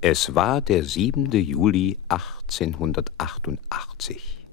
Es war der 7. Juli 1888.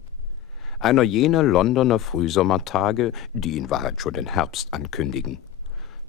Einer jener Londoner Frühsommertage, die in Wahrheit schon den Herbst ankündigen.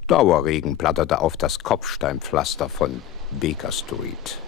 Dauerregen platterte auf das Kopfsteinpflaster von Baker Street.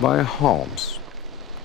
Bei Holmes,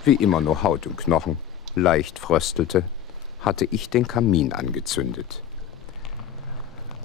wie immer nur Haut und Knochen, leicht fröstelte, hatte ich den Kamin angezündet.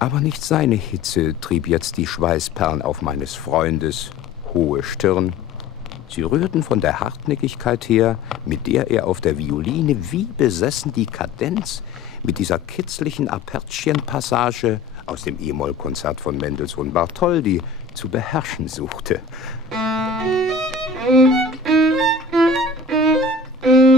Aber nicht seine Hitze trieb jetzt die Schweißperlen auf meines Freundes hohe Stirn. Sie rührten von der Hartnäckigkeit her, mit der er auf der Violine wie besessen die Kadenz mit dieser kitzlichen Apertchen-Passage aus dem E-Moll-Konzert von Mendelssohn Bartholdy zu beherrschen suchte.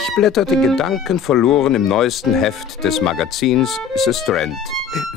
Ich blätterte gedankenverloren im neuesten Heft des Magazins The Strand,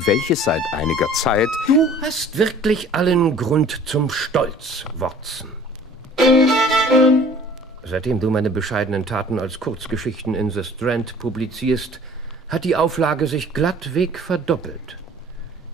welches seit einiger Zeit. Du hast wirklich allen Grund zum Stolz, Watson. Seitdem du meine bescheidenen Taten als Kurzgeschichten in The Strand publizierst, hat die Auflage sich glattweg verdoppelt.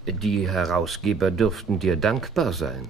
Die Herausgeber dürften dir dankbar sein.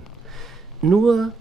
Nur,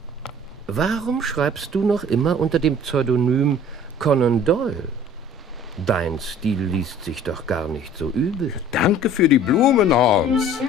warum schreibst du noch immer unter dem Pseudonym Conan Doyle? Dein Stil liest sich doch gar nicht so übel. Danke für die Blumen, Holmes.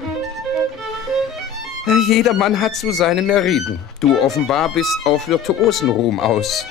Jeder Mann hat so seine Meriten. Du offenbar bist auf Virtuosenruhm aus.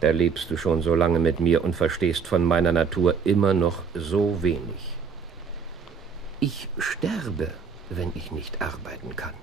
Da lebst du schon so lange mit mir und verstehst von meiner Natur immer noch so wenig. Ich sterbe, wenn ich nicht arbeiten kann.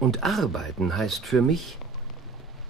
Und arbeiten heißt für mich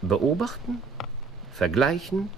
beobachten, vergleichen,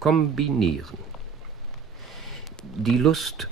kombinieren. Die Lust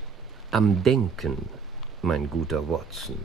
am Denken, mein guter Watson.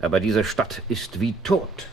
Aber diese Stadt ist wie tot.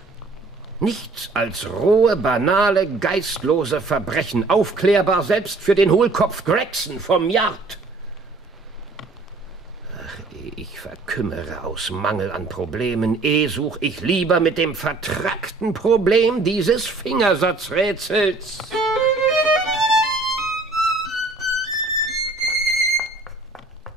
Nichts als rohe, banale, geistlose Verbrechen, aufklärbar selbst für den Hohlkopf Gregson vom Yard. Ich verkümmere aus Mangel an Problemen, eh such ich lieber mit dem vertrackten Problem dieses Fingersatzrätsels.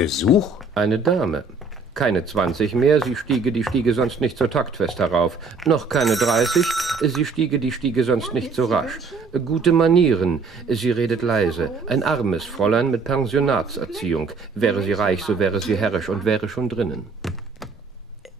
Besuch? Eine Dame. Keine 20 mehr, sie stiege die Stiege sonst nicht so taktfest herauf. Noch keine 30, sie stiege die Stiege sonst nicht so rasch. Gute Manieren, sie redet leise. Ein armes Fräulein mit Pensionatserziehung. Wäre sie reich, so wäre sie herrisch und wäre schon drinnen.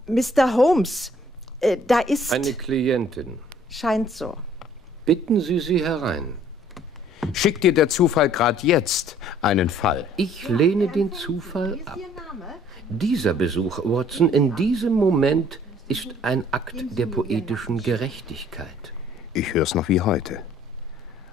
Mr. Holmes, äh, da ist. Eine Klientin. Scheint so. Bitten Sie sie herein. Schickt dir der Zufall grad jetzt einen Fall? Ich lehne den Zufall ab. Dieser Besuch, Watson, in diesem Moment ist ein Akt der poetischen Gerechtigkeit. Ich hör's noch wie heute.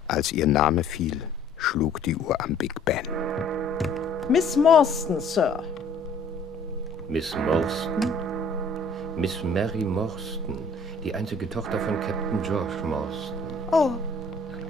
Als ihr Name fiel, schlug die Uhr am Big Ben. Miss Morstan, Sir. Miss Morstan? Miss Mary Morstan, die einzige Tochter von Captain George Morstan. Oh,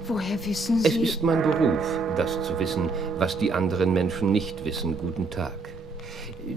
woher wissen Sie? Es ist mein Beruf, das zu wissen, was die anderen Menschen nicht wissen. Guten Tag.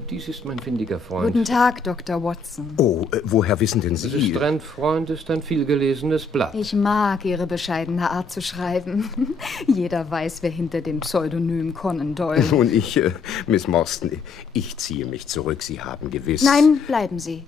Dies ist mein findiger Freund. Guten Tag, Dr. Watson. Oh, äh, woher wissen denn Sie? Sie? Strandfreund ist ein vielgelesenes Blatt. Ich mag Ihre bescheidene Art zu schreiben. Jeder weiß, wer hinter dem Pseudonym Conan Doyle. Nun, ich, äh, Miss Morstan, ich ziehe mich zurück. Sie haben gewiss. Nein, bleiben Sie.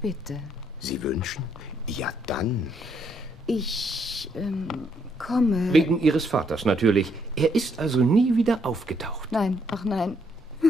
Bitte. Sie wünschen? Ja, dann. Ich ähm, komme. Wegen Ihres Vaters natürlich. Er ist also nie wieder aufgetaucht. Nein, ach nein.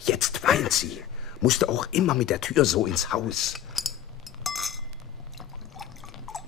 Jetzt weint sie. Musste auch immer mit der Tür so ins Haus.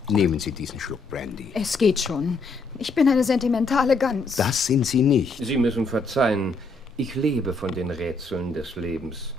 Nehmen Sie diesen Schluck Brandy. Es geht schon. Ich bin eine sentimentale Gans. Das sind Sie nicht. Sie müssen verzeihen. Ich lebe von den Rätseln des Lebens.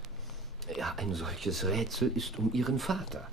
Ja, ein solches Rätsel ist um Ihren Vater.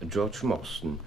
George Morstan,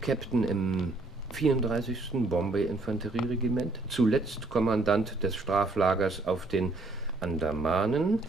Captain im 34. Bombay Infanterieregiment, zuletzt Kommandant des Straflagers auf den Andamanen,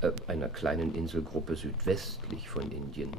äh, einer kleinen Inselgruppe südwestlich von Indien.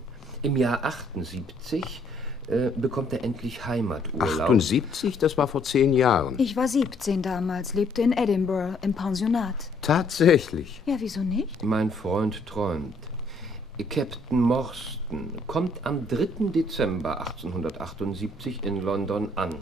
Im Jahr 78 äh, bekommt er endlich Heimaturlaub. 78, das war vor zehn Jahren. Ich war 17 damals, lebte in Edinburgh im Pensionat. Tatsächlich. Ja, wieso nicht? Mein Freund träumt. Captain Morstan kommt am 3. Dezember 1878 in London an,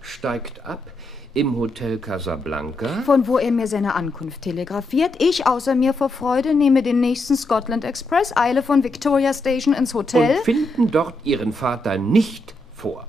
steigt ab, Im Hotel Casablanca? Von wo er mir seine Ankunft telegrafiert. Ich außer mir vor Freude nehme den nächsten Scotland Express, eile von Victoria Station ins Hotel. Und finden dort Ihren Vater nicht vor.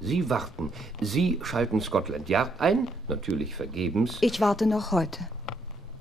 Sie warten. Sie schalten Scotland Yard ein, natürlich vergebens. Ich warte noch heute.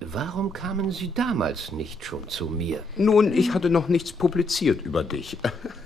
Warum kamen Sie damals nicht schon zu mir? Nun, ich hatte noch nichts publiziert über dich.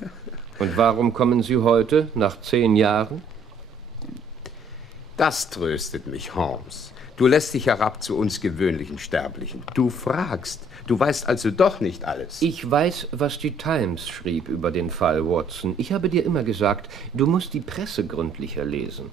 Und warum kommen Sie heute, nach zehn Jahren? Das tröstet mich, Holmes. Du lässt dich herab zu uns gewöhnlichen Sterblichen. Du fragst. Du weißt also doch nicht alles. Ich weiß, was die Times schrieb über den Fall Watson. Ich habe dir immer gesagt, du musst die Presse gründlicher lesen.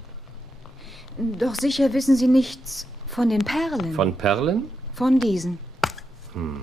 Doch sicher wissen Sie nichts von den Perlen. Von Perlen? Von diesen. Hm.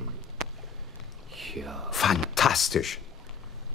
Ja. Fantastisch.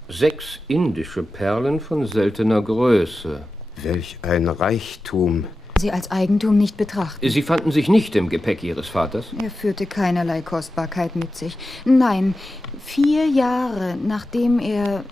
Sechs indische Perlen von seltener Größe. Welch ein Reichtum. Sie als Eigentum nicht betrachten. Sie fanden sich nicht im Gepäck Ihres Vaters? Er führte keinerlei Kostbarkeit mit sich. Nein, vier Jahre nachdem er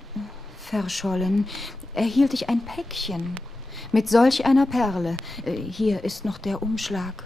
verschollen, erhielt ich ein Päckchen mit solch einer Perle. Äh, hier ist noch der Umschlag.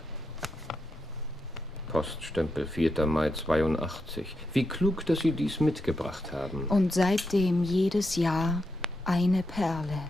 Poststempel 4. Mai 82. Wie klug, dass Sie dies mitgebracht haben. Und seitdem jedes Jahr eine Perle.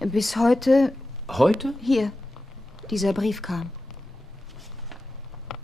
Bis heute. Heute? Hier. Dieser Brief kam.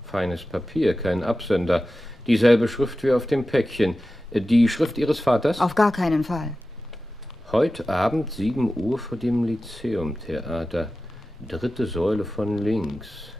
Feines Papier, kein Absender. Dieselbe Schrift wie auf dem Päckchen. Die Schrift Ihres Vaters? Auf gar keinen Fall. Heute Abend 7 Uhr vor dem Lyzeumtheater. Dritte Säule von links.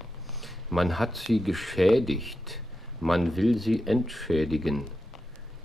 Man hat sie geschädigt. Man will sie entschädigen.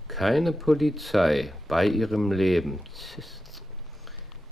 Keine Polizei bei ihrem Leben.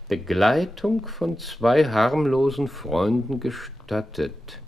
Begleitung von zwei harmlosen Freunden gestattet.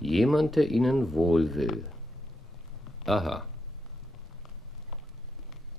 Jemand, der ihnen wohl will. Aha.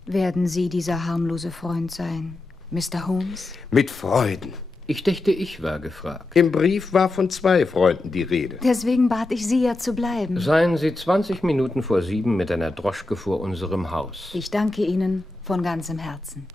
Werden Sie dieser harmlose Freund sein, Mr. Holmes? Mit Freuden. Ich dächte, ich war gefragt. Im Brief war von zwei Freunden die Rede. Deswegen bat ich Sie ja zu bleiben. Seien Sie 20 Minuten vor sieben mit einer Droschke vor unserem Haus. Ich danke Ihnen von ganzem Herzen.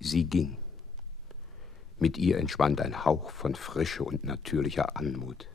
Sie ging. Mit ihr entschwand ein Hauch von Frische und natürlicher Anmut,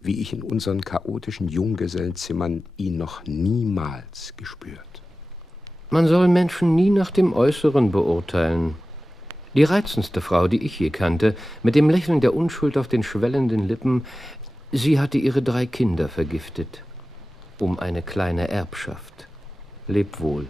wie ich in unseren chaotischen Junggesellenzimmern ihn noch niemals gespürt. Man soll Menschen nie nach dem Äußeren beurteilen. Die reizendste Frau, die ich je kannte, mit dem Lächeln der Unschuld auf den schwellenden Lippen, sie hatte ihre drei Kinder vergiftet. Um eine kleine Erbschaft. Leb wohl.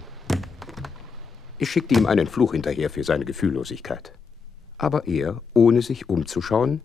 Ich schickte ihm einen Fluch hinterher für seine Gefühllosigkeit. Aber er, ohne sich umzuschauen,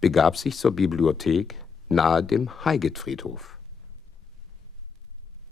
begab sich zur Bibliothek nahe dem Highgate-Friedhof.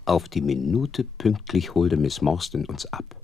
Auf die Minute pünktlich holte Miss Morstan uns ab.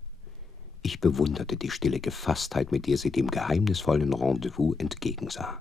Ich bewunderte die stille Gefasstheit, mit der sie dem geheimnisvollen Rendezvous entgegensah.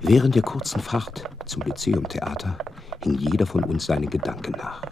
Während der kurzen Fahrt zum Lyzeum-Theater hing jeder von uns seine Gedanken nach.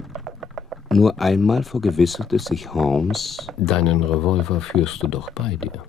Nur einmal vergewisserte sich Holmes. Deinen Revolver führst du doch bei dir.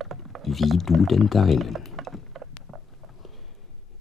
Wie du denn deinen?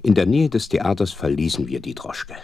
In der Nähe des Theaters verließen wir die Droschke.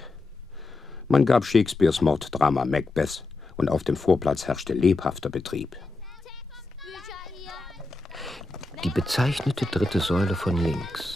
Man gab Shakespeares Morddrama Macbeth und auf dem Vorplatz herrschte lebhafter Betrieb. Die bezeichnete dritte Säule von links.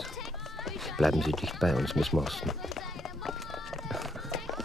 Bleiben Sie dicht bei uns, Miss Morstan.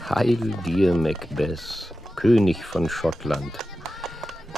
Heil dir, Macbeth. König von Schottland.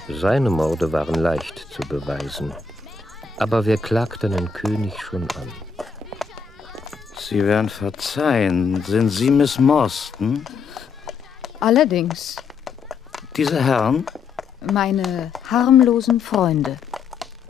Seine Morde waren leicht zu beweisen. Aber wer klagt einen König schon an? Sie werden verzeihen. Sind Sie Miss Morstan? Allerdings. Diese Herren? Meine harmlosen Freunde.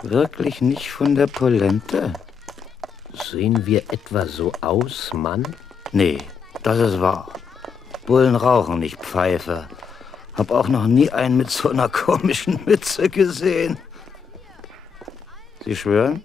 Wirklich nicht von der Polente? Sehen wir etwa so aus, Mann? Nee, das ist wahr. Bullen rauchen nicht Pfeife. Hab auch noch nie einen mit so einer komischen Mütze gesehen. Sie schwören?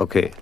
Okay.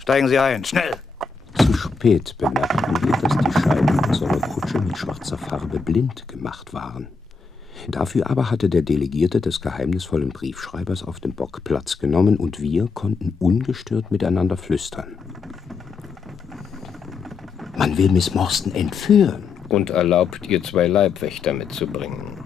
Steigen Sie ein, schnell! Zu spät bemerkten wir, dass die Scheiben unserer schwarzer Farbe blind gemacht waren. Dafür aber hatte der Delegierte des geheimnisvollen Briefschreibers auf dem Bock Platz genommen und wir konnten ungestört miteinander flüstern. Man will Miss Morstan entführen. Und erlaubt ihr zwei Leibwächter mitzubringen.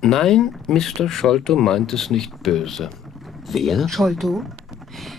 Nein, Mr. Scholto meint es nicht böse. Wer? Scholto?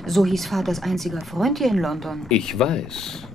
So hieß Vaters einziger Freund hier in London. Ich weiß.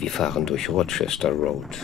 Wir fahren durch Rochester Road.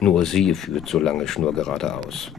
Nur sie führt so lange Schnur geradeaus.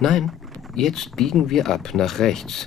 Nein, jetzt biegen wir ab nach rechts.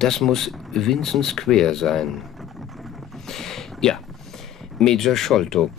Das muss Vincent Square sein. Ja, Major Scholto.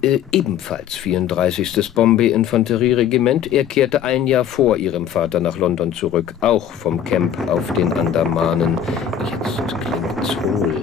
Äh, ebenfalls 34. Bombay-Infanterieregiment. Er kehrte ein Jahr vor ihrem Vater nach London zurück, auch vom Camp auf den Andamanen. Jetzt klingt's hohl.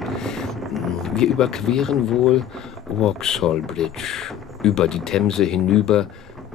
Wir überqueren wohl Vauxhall Bridge, über die Themse hinüber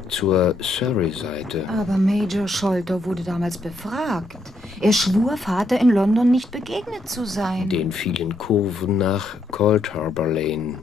zur Surrey-Seite. Aber Major Scholto wurde damals befragt. Er schwur, Vater in London nicht begegnet zu sein. Den vielen Kurven nach Cold Harbor Lane.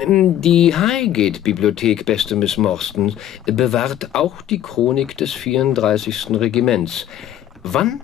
Die Highgate-Bibliothek, beste Miss Morstan, bewahrt auch die Chronik des 34. Regiments. Wann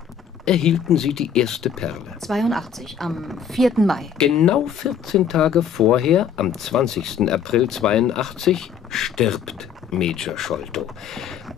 erhielten Sie die erste Perle? 82, am 4. Mai. Genau 14 Tage vorher, am 20. April 82, stirbt Major Sholto.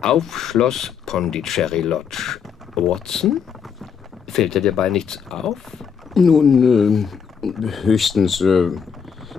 Auf Schloss Pondicherry Lodge. Watson? Fällt dir dabei nichts auf? Nun, äh, höchstens, äh,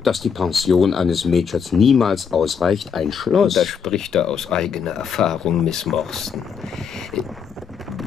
dass die Pension eines Majors niemals ausreicht, ein Schloss. Da spricht er aus eigener Erfahrung, Miss Morstan.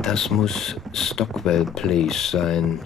Das muss Stockwell Place sein.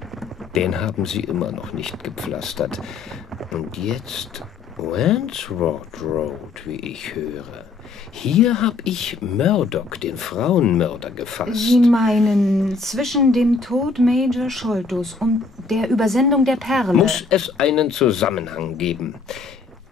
Den haben sie immer noch nicht gepflastert. Und jetzt Wandsworth Road, wie ich höre. Hier hab ich Murdoch, den Frauenmörder, gefasst. Sie meinen zwischen dem Tod Major Scholtos und der Übersendung der Perle? Muss es einen Zusammenhang geben.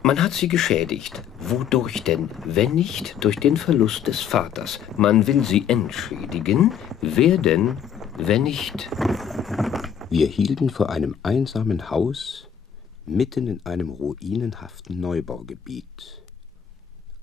Man hat sie geschädigt. Wodurch denn, wenn nicht durch den Verlust des Vaters? Man will sie entschädigen. Wer denn, wenn nicht? Wir hielten vor einem einsamen Haus mitten in einem ruinenhaften Neubaugebiet.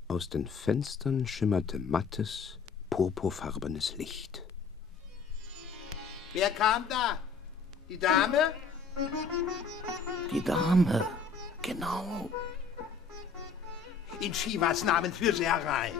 Aus den Fenstern schimmerte mattes, purpurfarbenes Licht. Wer kam da? Die Dame? Die Dame, genau. In Shivas Namen für sie herein.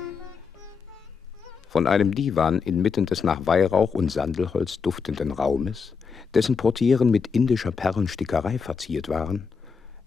Von einem Divan inmitten des nach Weihrauch und Sandelholz duftenden Raumes, dessen Portieren mit indischer Perlenstickerei verziert waren,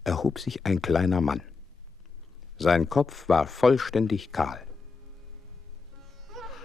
erhob sich ein kleiner Mann. Sein Kopf war vollständig kahl.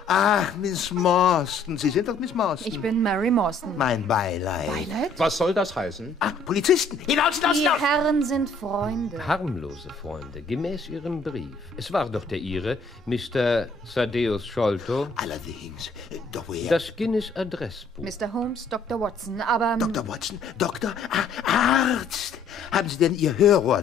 Ach, Miss Morstan. Sie sind doch Miss Morstan. Ich bin Mary Morstan. Mein Beileid. Was soll das heißen? Ah, Polizisten. Hinaus, hinaus, Die hinaus. Herren sind Freunde. Harmlose Freunde, gemäß Ihrem Brief. Es war doch der Ihre, Mr. Sadeus Scholto. Allerdings. Äh, Doch woher? Das Guinness-Adressbuch. Mr. Holmes, Dr. Watson, aber... Dr. Watson? Doktor? Ah, Arzt. Haben Sie denn Ihr Hörrohr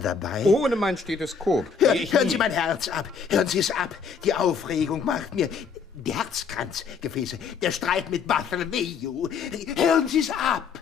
dabei? Ohne mein Stethoskop. Hör, hören Sie mein Herz ab. Hören Sie es ab. Die Aufregung macht mir die Herzkranzgefäße. Der Streit mit Bartholomew. Hören Sie es ab.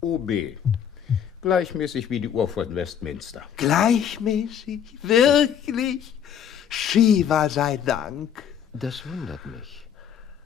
OB. Gleichmäßig wie die Uhr von Westminster. Gleichmäßig. Wirklich. Shiva sei Dank. Das wundert mich.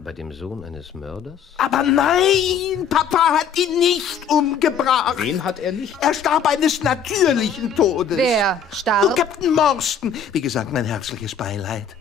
Bei dem Sohn eines Mörders? Aber nein, Papa hat ihn nicht umgebracht. Den hat er nicht. Er starb eines natürlichen Todes. Wer Oh, starb? Captain Morstan. Wie gesagt, mein herzliches Beileid.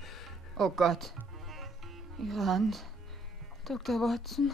Oh Gott. Ihre Hand, Dr. Watson.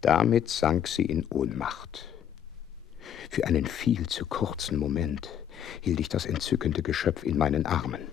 Damit sank sie in Ohnmacht. Für einen viel zu kurzen Moment hielt ich das entzückende Geschöpf in meinen Armen.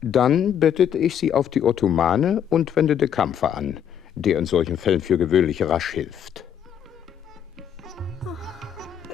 Dann bettete ich sie auf die Ottomane und wendete Kampfer an, der in solchen Fällen für gewöhnlich rasch hilft.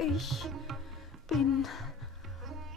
Ich bin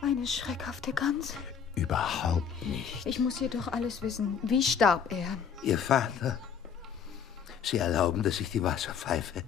eine schreckhafte Gans. Überhaupt nicht. Ich muss jedoch alles wissen. Wie starb er? Ihr Vater. Sie erlauben, dass ich die Wasser pfeife.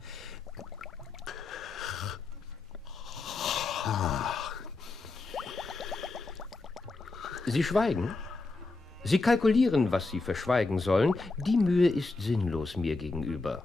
Sie schweigen? Sie kalkulieren, was Sie verschweigen sollen. Die Mühe ist sinnlos mir gegenüber.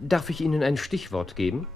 Darf ich Ihnen ein Stichwort geben?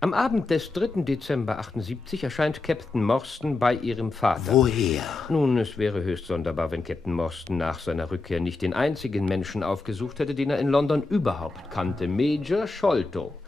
Am Abend des 3. Dezember 78 erscheint Captain Morstan bei Ihrem Vater. Woher? Nun, es wäre höchst sonderbar, wenn Captain Morstan nach seiner Rückkehr nicht den einzigen Menschen aufgesucht hätte, den er in London überhaupt kannte, Major Sholto,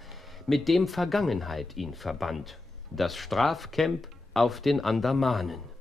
mit dem Vergangenheit ihn verband. das Strafcamp auf den Andamanen.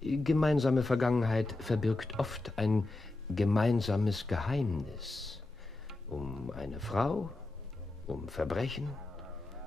Gemeinsame Vergangenheit verbirgt oft ein gemeinsames Geheimnis. Um eine Frau, um Verbrechen,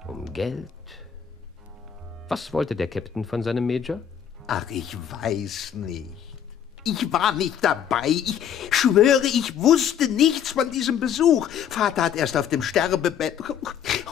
um Geld. Was wollte der Captain von seinem Major? Ach, ich weiß nicht. Ich war nicht dabei. Ich schwöre, ich wusste nichts von diesem Besuch. Vater hat erst auf dem Sterbebett.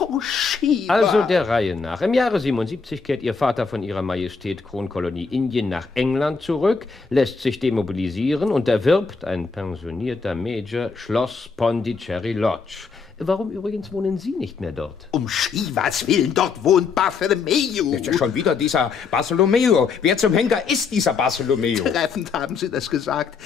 Oh, Shiva. Also der Reihe nach. Im Jahre 77 kehrt Ihr Vater von Ihrer Majestät Kronkolonie Indien nach England zurück, lässt sich demobilisieren und erwirbt ein pensionierter Major Schloss Pondicherry Lodge. Warum übrigens wohnen Sie nicht mehr dort? Um Shivas Willen, dort wohnt Bartholomew. Ist ja schon wieder dieser Bartholomew. Wer zum Henker ist dieser Bartholomew? Treffend haben Sie das gesagt.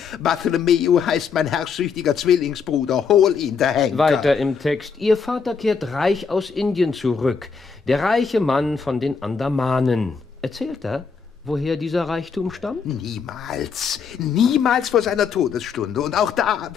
Bartholomew heißt mein herrschsüchtiger Zwillingsbruder. Hol ihn, der Henker. Weiter im Text. Ihr Vater kehrt reich aus Indien zurück. Der reiche Mann von den Andamanen. Erzählt er, woher dieser Reichtum stammt? Niemals, niemals vor seiner Todesstunde. Und auch da.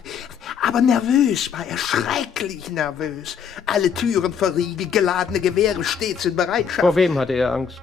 Aber nervös war er, schrecklich nervös. Alle Türen verriegelt, geladene Gewehre stets in Bereitschaft. Vor wem hatte er Angst?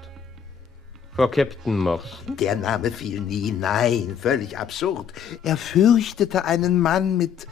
Vor Captain Moss. Der Name fiel nie, nein, völlig absurd. Er fürchtete einen Mann mit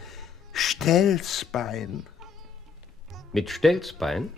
Stelzbein. Mit Stelzbein?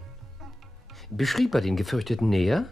Beschrieb er den Gefürchteten näher?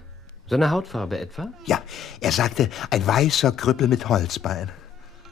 Seine Hautfarbe etwa? Ja, er sagte, ein weißer Krüppel mit Holzbein.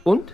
Und?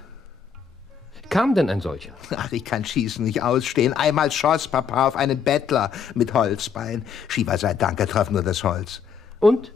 Kam denn ein solcher? Ach, ich kann Schießen nicht ausstehen. Einmal schoss Papa auf einen Bettler mit Holzbein. Shiva sei Dank, er traf nur das Holz. Und?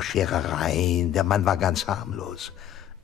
Scherereien, der Mann war ganz harmlos.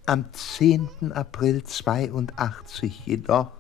Am 10. April 82 jedoch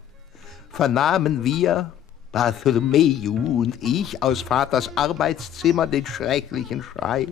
vernahmen wir, Bartholomew und ich, aus Vaters Arbeitszimmer den schrecklichen Schrei.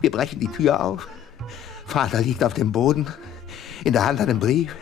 Wir brechen die Tür auf. Vater liegt auf dem Boden, in der Hand einen Brief.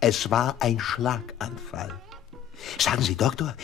Es war ein Schlaganfall. Sagen Sie, Doktor,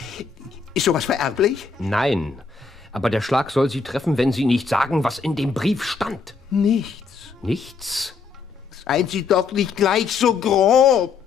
ist sowas vererblich? Nein. Aber der Schlag soll Sie treffen, wenn Sie nicht sagen, was in dem Brief stand. Nichts. Nichts? Seien Sie doch nicht gleich so grob.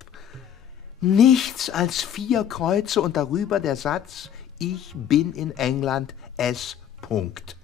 Nichts als vier Kreuze und darüber der Satz, ich bin in England S. Punkt.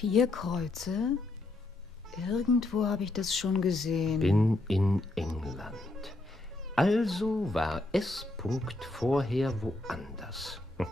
Vier Kreuze? Irgendwo habe ich das schon gesehen. Bin in England. Also war S. Punkt vorher woanders.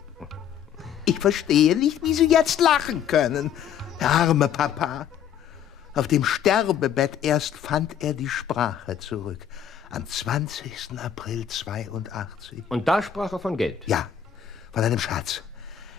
Ich verstehe nicht, wie Sie jetzt lachen können. Der arme Papa. Auf dem Sterbebett erst fand er die Sprache zurück. Am 20. April 82. Und da sprach er von Geld. Ja, von einem Schatz.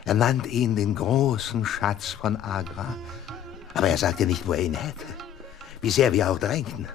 Er nannte ihn den großen Schatz von Agra. Aber er sagte nicht, wo er ihn hätte. Wie sehr wir auch drängten.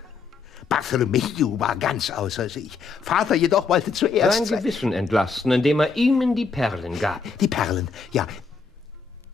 Bartholomew war ganz außer sich. Vater jedoch wollte zuerst... Sein Gewissen entlasten, indem er ihm die Perlen gab. Die Perlen, ja.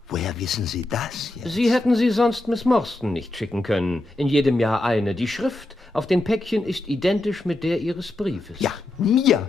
Woher wissen Sie das jetzt? Sie hätten sie sonst Miss Morstan nicht schicken können. In jedem Jahr eine. Die Schrift auf dem Päckchen ist identisch mit der Ihres Briefes. Ja, mir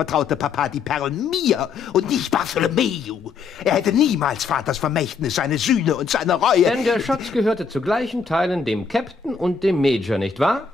vertraute Papa die Perlen mir und nicht Bartholomew. Er hätte niemals Vaters Vermächtnis, seine Sühne und seine Reue... Denn der Schatz gehörte zu gleichen Teilen dem Captain und dem Major, nicht wahr?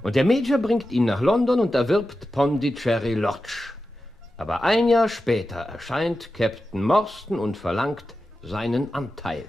Und der Major bringt ihn nach London und erwirbt Pondicherry Lodge. Aber ein Jahr später erscheint Captain Morstan und verlangt seinen Anteil.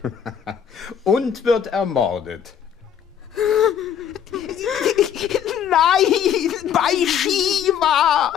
und wird ermordet. Nein, bei Shiva!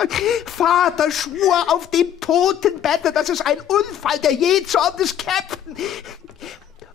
Vater schwur auf dem Totenbette, das ist ein Unfall, der Jähzorn des Captain.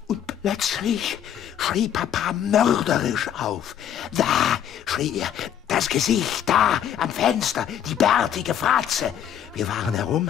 Und plötzlich schrie Papa mörderisch auf. Da, schrie er, das Gesicht, da, am Fenster, die bärtige Fratze. Wir waren herum,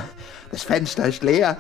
das Fenster ist leer.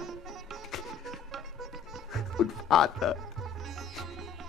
Und Vater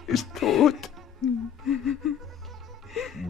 ist tot.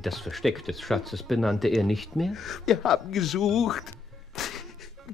Das Versteck des Schatzes benannte er nicht mehr? Wir haben gesucht.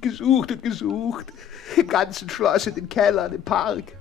Gesucht und gesucht. Im ganzen Schloss, in den Kellern, im Park.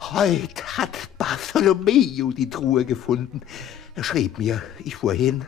Heute hat Bartholomew die Truhe gefunden. Er schrieb mir, ich fuhr hin,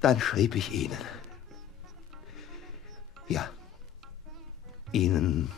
dann schrieb ich Ihnen. Ja, Ihnen,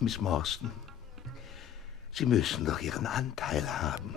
Miss Morstan. Sie müssen doch Ihren Anteil haben.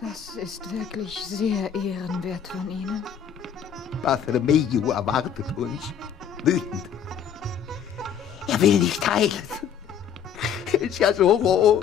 Das ist wirklich sehr ehrenwert von Ihnen. Bartholomew erwartet uns. Wütend. Er will nicht teilen. Er ist ja so roh.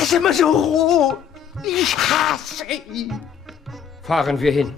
Lass immer so Ruhe! Ich hasse ihn! Fahren wir hin.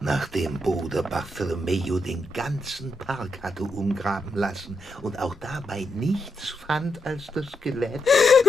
Nachdem Bruder Bartholomew den ganzen Park hatte umgraben lassen und auch dabei nichts fand als das Skelett.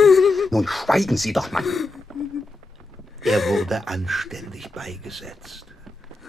Nun schweigen Sie doch, Mann. Er wurde anständig beigesetzt.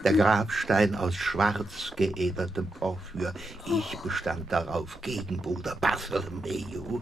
Der Grabstein aus schwarz geädertem Porphyr. Ich bestand darauf gegen Bruder Bartholomew.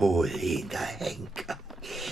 Hol ihn, der Henker.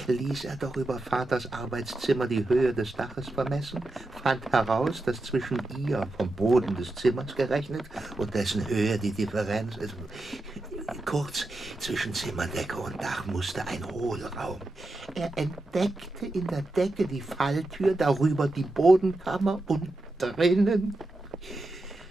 Ließ er doch über Vaters Arbeitszimmer die Höhe des Daches vermessen, fand heraus, dass zwischen ihr vom Boden des Zimmers gerechnet und dessen Höhe die Differenz ist. Kurz zwischen Zimmerdecke und Dach musste ein Hohlraum. Er entdeckte in der Decke die Falltür, darüber die Bodenkammer und drinnen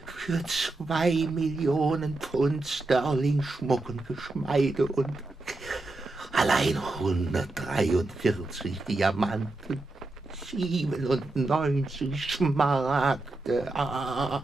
für zwei Millionen Pfund Sterling Schmuck und Geschmeide und allein 143 Diamanten, 97 Schmaragde. Ach,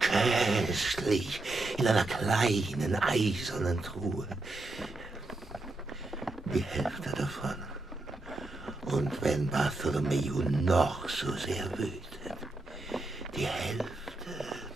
köstlich, in einer kleinen eisernen Truhe. Die Hälfte davon. Und wenn Bartholomew noch so sehr wütet, die Hälfte,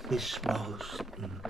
Miss Morstan,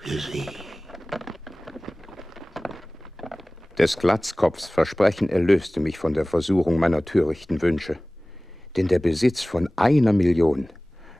für Sie. Des Glatzkopfs Versprechen erlöste mich von der Versuchung meiner törichten Wünsche. Denn der Besitz von einer Million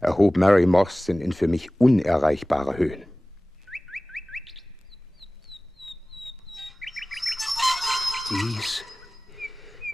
erhob Mary Morstan in für mich unerreichbare Höhen. Dies,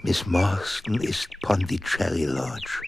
Miss Morstan, ist Pondicherry Lodge.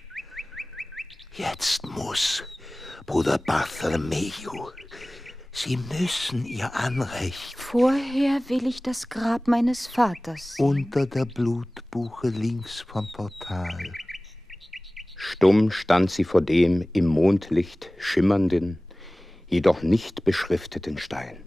Jetzt muss Bruder Bartholomew. Sie müssen Ihr Anrecht Vorher will ich das Grab meines Vaters. sehen. unter der Blutbuche links vom Portal. Stumm stand sie vor dem im Mondlicht schimmernden, jedoch nicht beschrifteten Stein.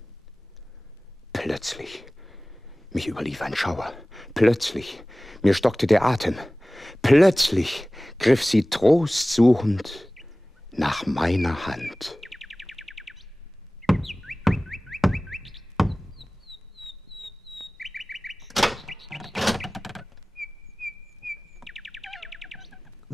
Plötzlich, mich überlief ein Schauer. Plötzlich, mir stockte der Atem. Plötzlich griff sie trostsuchend nach meiner Hand.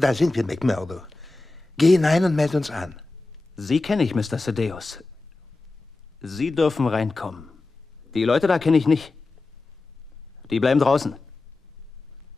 Da sind wir, McMurdo. Geh hinein und meld uns an. Sie kenne ich, Mr. Sedeus. Sie dürfen reinkommen. Die Leute da kenne ich nicht. Die bleiben draußen.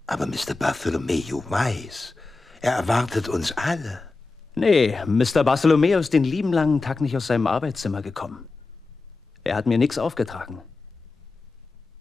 Aber Mr. Bartholomew weiß, er erwartet uns alle. Nee, Mr. Bartholomew ist den lieben langen Tag nicht aus seinem Arbeitszimmer gekommen. Er hat mir nichts aufgetragen.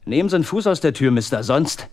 Nehmen Sie einen Fuß aus der Tür, Mister, sonst.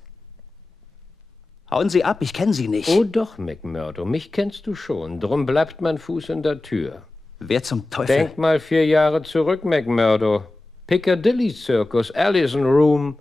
Hauen Sie ab, ich kenne Sie nicht. Oh doch, McMurdo, mich kennst du schon. Drum bleibt mein Fuß in der Tür. Wer zum Teufel? Denk mal vier Jahre zurück, McMurdo. Piccadilly Circus, Allison Room,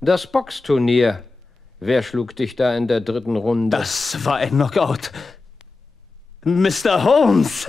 das Boxturnier. Wer schlug dich da in der dritten Runde? Das war ein Knockout. Mr. Holmes!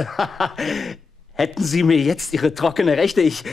Hätten Sie mir jetzt Ihre trockene Rechte, ich,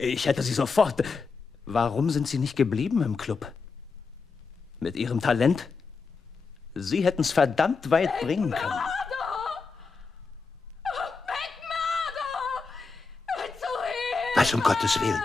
ich hätte sie sofort. Warum sind Sie nicht geblieben im Club? Mit Ihrem Talent? Sie hätten es verdammt weit bringen können. Was um Gottes Willen?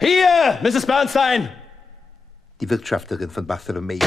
Hier, Mrs. Bernstein! Die Wirtschafterin von Bartholomew.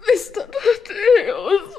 Mr. Thaddeus.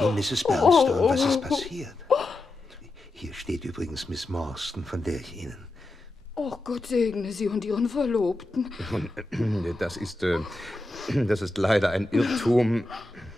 Oh, Mrs. Bernstone, was ist passiert? Hier steht übrigens Miss Morstan, von der ich Ihnen. Oh, Gott segne Sie und Ihren Verlobten. Das ist, äh, das ist leider ein Irrtum.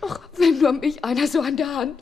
Ach, wenn nur mich einer so an der Hand.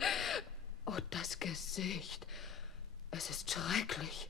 Oh, das Gesicht. Es ist schrecklich.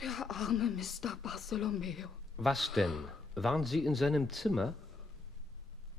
Der arme Mr. Bartholomew. Was denn? Waren Sie in seinem Zimmer?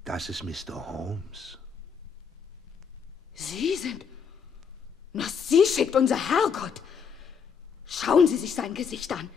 Das ist Mr. Holmes. Sie sind. Na, Sie schickt unser Herrgott. Schauen Sie sich sein Gesicht an.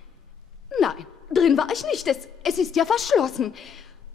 Nein, drin war ich nicht. Es, es ist ja verschlossen.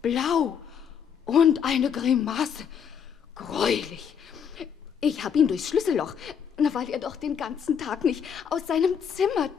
Blau und eine Grimasse. Gräulich. Ich habe ihn durchs Schlüsselloch, na, weil er doch den ganzen Tag nicht aus seinem Zimmer.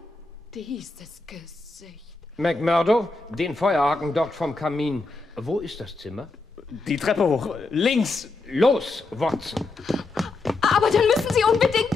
Dieses Gesicht. McMurdo, den Feuerhaken dort vom Kamin. Wo ist das Zimmer? Die Treppe hoch, links! Los, Watson! Aber dann müssen Sie unbedingt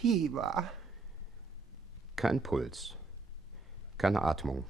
Shiva. Kein Puls. Keine Atmung.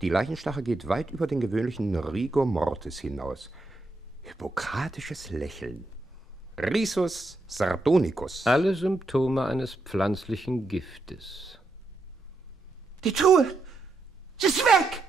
Die Leichenstache geht weit über den gewöhnlichen Rigor Mortis hinaus. Hippokratisches Lächeln. Rhizus sardonicus. Alle Symptome eines pflanzlichen Giftes. Die Truhe. Sie ist weg.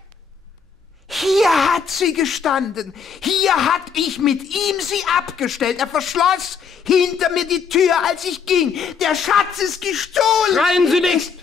Hier hat sie gestanden. Hier hat ich mit ihm sie abgestellt. Er verschloss hinter mir die Tür, als ich ging. Der Schatz ist gestohlen. Schreien Sie nicht!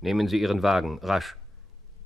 Nehmen Sie Ihren Wagen, rasch.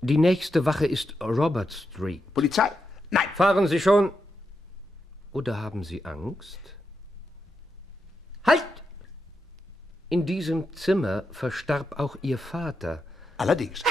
Die nächste Wache ist Robert Street. Polizei? Nein. Fahren Sie schon? Oder haben Sie Angst? Halt! In diesem Zimmer verstarb auch Ihr Vater. Allerdings.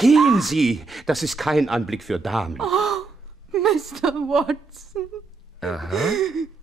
Gehen Sie! Das ist kein Anblick für Damen. Mr. Watson. Aha.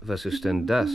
Was ist denn das?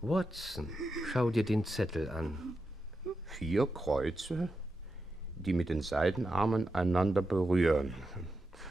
Watson, schau dir den Zettel an. Vier Kreuze, die mit den Seitenarmen einander berühren.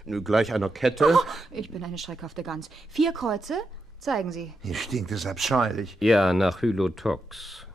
Nur Gleich einer Kette. Ich bin eine schreckhafte Gans. Vier Kreuze? Zeigen Sie. Hier stinkt es abscheulich. Ja, nach Hylotox.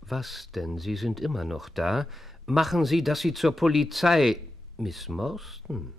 Was denn? Sie sind immer noch da? Machen Sie, dass Sie zur Polizei. Miss Morstan,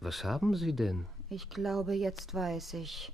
was haben Sie denn? Ich glaube, jetzt weiß ich.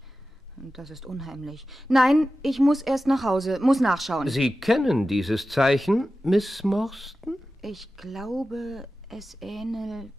Und Das ist unheimlich. Nein, ich muss erst nach Hause, muss nachschauen. Sie kennen dieses Zeichen, Miss Morstan? Ich glaube, es ähnelt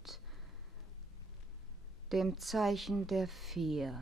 dem Zeichen der Vier.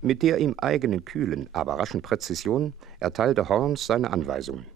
Mit der ihm eigenen kühlen, aber raschen Präzision erteilte Horns seine Anweisungen.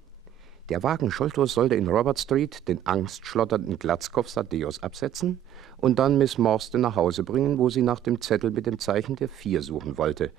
Der Wagen Scholtos sollte in Robert Street den angstschlotternden Glatzkopf Sadeus absetzen und dann Miss Morstan nach Hause bringen, wo sie nach dem Zettel mit dem Zeichen der Vier suchen wollte,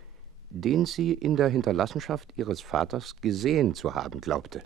den sie in der Hinterlassenschaft ihres Vaters gesehen zu haben glaubte.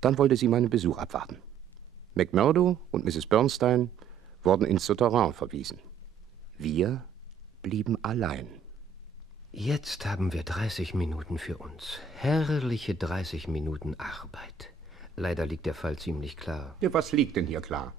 Dann wollte sie meinen Besuch abwarten. McMurdo und Mrs. Bernstein wurden ins Souterrain verwiesen. Wir blieben allein. Jetzt haben wir 30 Minuten für uns. Herrliche 30 Minuten Arbeit. Leider liegt der Fall ziemlich klar. Ja, was liegt denn hier klar?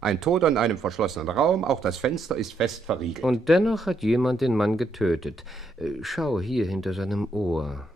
Ein Toter in einem verschlossenen Raum, auch das Fenster ist fest verriegelt. Und dennoch hat jemand den Mann getötet. Äh, Schau hier hinter seinem Ohr.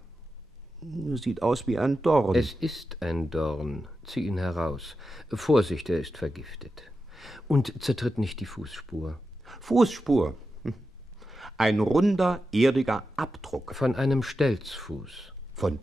Sieht aus wie ein Dorn. Es ist ein Dorn. Zieh ihn heraus. Vorsicht, er ist vergiftet. Und zertritt nicht die Fußspur. Fußspur. Hm. Ein runder, erdiger Abdruck. Von einem Stelzfuß. Von.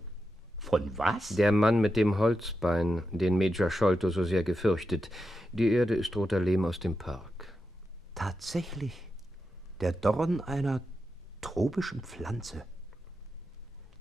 Von was? Der Mann mit dem Holzbein, den Major Scholto so sehr gefürchtet. Die Erde ist roter Lehm aus dem Park. Tatsächlich. Der Dorn einer tropischen Pflanze.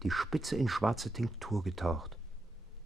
Die Spitze in schwarze Tinktur getaucht.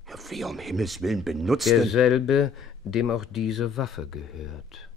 Ja, wer um Himmels Willen benutzt denn Derselbe, dem auch diese Waffe gehört.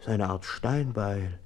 seine Art Steinbeil?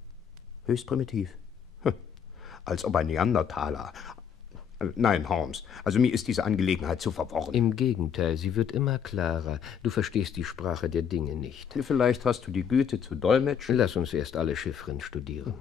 Höchst primitiv. Hm. Als ob ein Neandertaler. Äh, Nein, Holmes. Also mir ist diese Angelegenheit zu verworren. Im Gegenteil, sie wird immer klarer. Du verstehst die Sprache der Dinge nicht. Vielleicht hast du die Güte zu dolmetschen. Lass uns erst alle Chiffren studieren.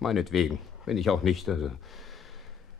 Meinetwegen. Wenn ich auch nicht. Also.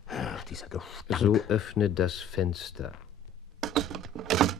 Ach, dieser Gestank. So öffne das Fenster.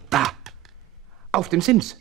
Da! Auf dem Sims.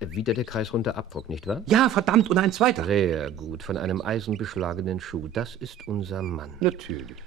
Wieder der kreisrunde Abdruck, nicht wahr? Ja, verdammt, und ein zweiter. Sehr gut, von einem eisenbeschlagenen Schuh. Das ist unser Mann. Natürlich.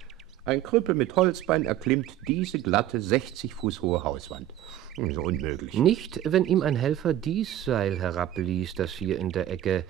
Ein Krüppel mit Holzbein erklimmt diese glatte, 60 Fuß hohe Hauswand. Hm, So unmöglich. Nicht, wenn ihm ein Helfer dies Seil herabließ, das hier in der Ecke.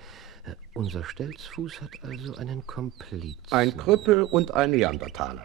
Unser Stelzfuß hat also einen Komplizen. Ein Krüppel und ein Neandertaler.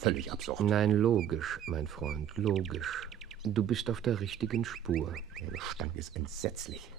Völlig absurd. Nein, logisch, mein Freund, logisch. Du bist auf der richtigen Spur. Der Gestank ist entsetzlich.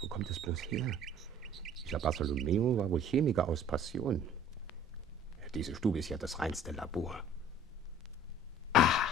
Wo kommt es bloß her? Dieser Bartholomew war wohl Chemiker aus Passion. Diese Stube ist ja das reinste Labor. Ah!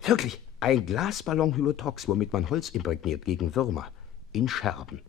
Wirklich, ein Glasballon Hylotox, womit man Holz imprägniert gegen Würmer. In Scherben.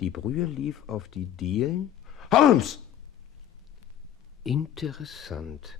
Die Brühe lief auf die Dielen. Holmes! Interessant.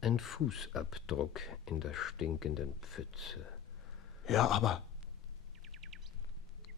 Ein Fußabdruck in der stinkenden Pfütze. Ja, aber.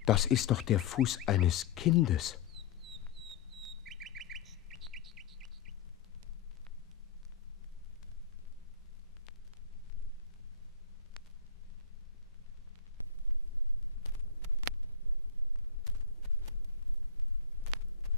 Das ist doch der Fuß eines Kindes.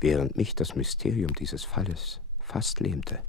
Während mich das Mysterium dieses Falles fast lähmte,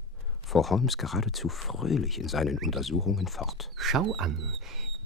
fuhr Holmes geradezu fröhlich in seinen Untersuchungen fort. Schau an,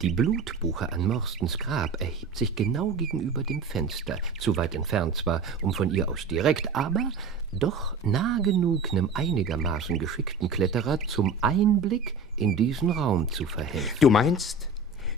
die Blutbuche an Morstens Grab erhebt sich genau gegenüber dem Fenster, zu weit entfernt zwar, um von ihr aus direkt, aber doch nah genug einem einigermaßen geschickten Kletterer zum Einblick in diesen Raum zu verhelfen. Du meinst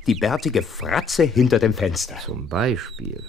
die bärtige Fratze hinter dem Fenster? Zum Beispiel.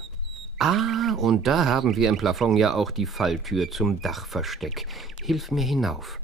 Ah, und da haben wir im Plafond ja auch die Falltür zum Dachversteck. Hilf mir hinauf.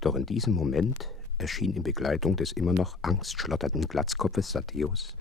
Doch in diesem Moment erschien in Begleitung des immer noch angstschlotternden Glatzkopfes Sadeus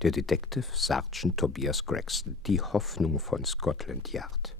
der Detective Sergeant Tobias Gregson, die Hoffnung von Scotland Yard.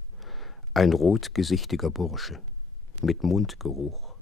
Ein rotgesichtiger Bursche mit Mundgeruch.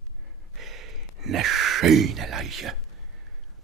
Eine schöne Leiche.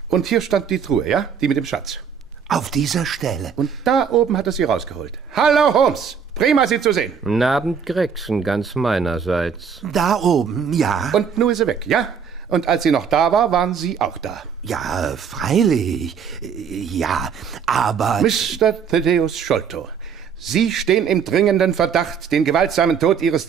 Und hier stand die Truhe, ja? Die mit dem Schatz. Auf dieser Stelle. Und da oben hat er sie rausgeholt. Hallo, Holmes. Prima, Sie zu sehen. Guten Abend, Gregson, ganz meinerseits. Da oben, ja. Und nun ist sie weg, ja? Und als sie noch da war, waren Sie auch da. Ja, freilich. Ja, aber. Mr. Thaddeus Sholto, Sie stehen im dringenden Verdacht, den gewaltsamen Tod Ihres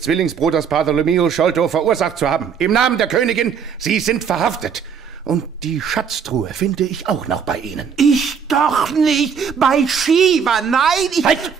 Zwillingsbruders Bartholomew Sholto verursacht zu haben. Im Namen der Königin, Sie sind verhaftet. Und die Schatztruhe finde ich auch noch bei Ihnen. Ich doch nicht. Bei Shiva, nein. Ich halt!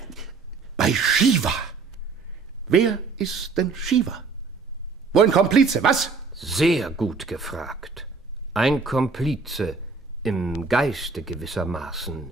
Bei Shiva? Wer ist denn Shiva? Wohl ein Komplize, was? Sehr gut gefragt. Ein Komplize im Geiste gewissermaßen.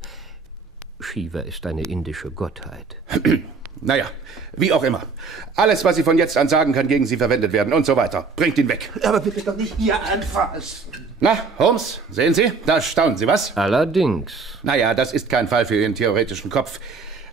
Shiva ist eine indische Gottheit. naja, wie auch immer. Alles, was sie von jetzt an sagen kann, gegen sie verwendet werden und so weiter. Bringt ihn weg. Aber bitte doch nicht hier anfassen. Na, Holmes, sehen Sie? Da staunen Sie was? Allerdings. Naja, das ist kein Fall für Ihren theoretischen Kopf.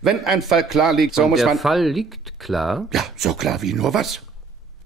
Wenn ein Fall klar liegt, so Und muss der man. Fall liegt klar? Ja, so klar wie nur was.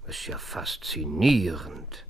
Ist ja faszinierend.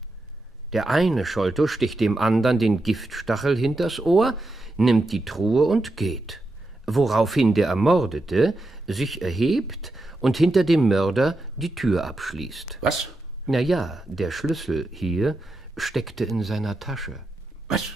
Der eine Scholto sticht dem anderen den Giftstachel hinters Ohr, nimmt die Truhe und geht. Woraufhin der Ermordete sich erhebt und hinter dem Mörder die Tür abschließt. Was? Na ja, der Schlüssel hier steckte in seiner Tasche. Was?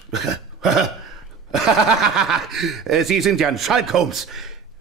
Sie sind ja ein Schalk, Holmes.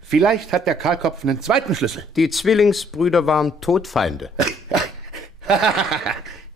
Vielleicht hat der Kahlkopf einen zweiten Schlüssel. Die Zwillingsbrüder waren Todfeinde.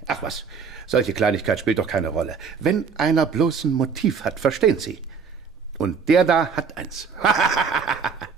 Ach was, solche Kleinigkeit spielt doch keine Rolle. Wenn einer bloß ein Motiv hat, verstehen Sie. Und der da hat eins.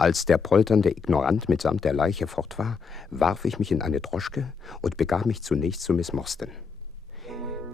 Als der polternde Ignorant mitsamt der Leiche fort war, warf ich mich in eine Droschke und begab mich zunächst zu Miss Morstan.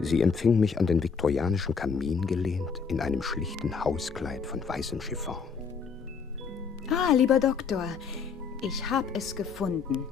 Sie empfing mich an den viktorianischen Kamin gelehnt, in einem schlichten Hauskleid von weißem Chiffon. Ah, lieber Doktor, ich hab es gefunden.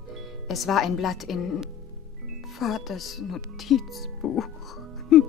Es war ein Blatt in Vaters Notizbuch.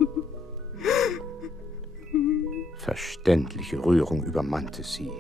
Verständliche Rührung übermannte sie.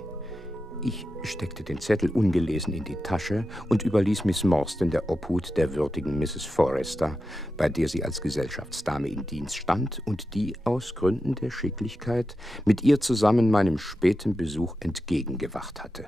Ich steckte den Zettel ungelesen in die Tasche und überließ Miss Morstan der Obhut der würdigen Mrs. Forrester, bei der sie als Gesellschaftsdame in Dienst stand und die aus Gründen der Schicklichkeit mit ihr zusammen meinem späten Besuch entgegengewacht hatte.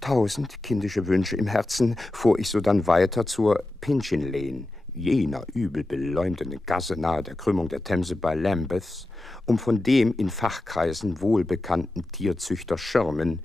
Tausend kindische Wünsche im Herzen fuhr ich sodann weiter zur Pinchin Lane, jener übel beleumdenden Gasse nahe der Krümmung der Themse bei Lambeth, um von dem in Fachkreisen wohlbekannten Tierzüchter Sherman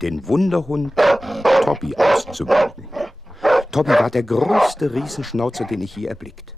den Wunderhund Toby auszubilden. Toby war der größte Riesenschnauzer, den ich je erblickt.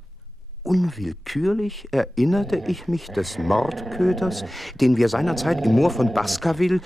Unwillkürlich erinnerte ich mich des Mordköders, den wir seinerzeit im Moor von Baskerville.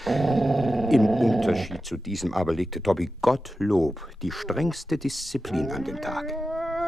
Im Unterschied zu diesem aber legte Toby Gottlob die strengste Disziplin an den Tag.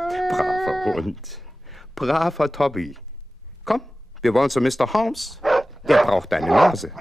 Braver Hund. Braver Toby. Komm, wir wollen zu Mr. Holmes. Der braucht deine Nase.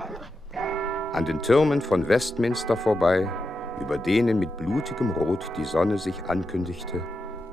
An den Türmen von Westminster vorbei, über denen mit blutigem Rot die Sonne sich ankündigte,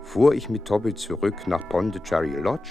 fuhr ich mit Toby zurück nach Pondicherry Lodge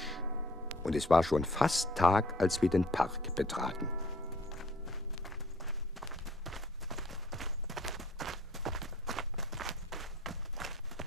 und es war schon fast Tag, als wir den Park betraten.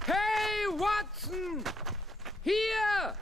Hey, Watson! Hier!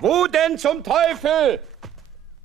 Wo denn zum Teufel?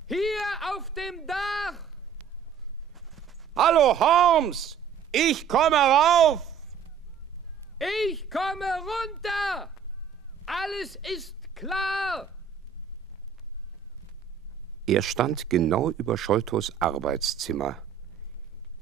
Hier auf dem Dach! Hallo, Holmes! Ich komme rauf! Ich komme runter! Alles ist klar! Er stand genau über Scholtos Arbeitszimmer,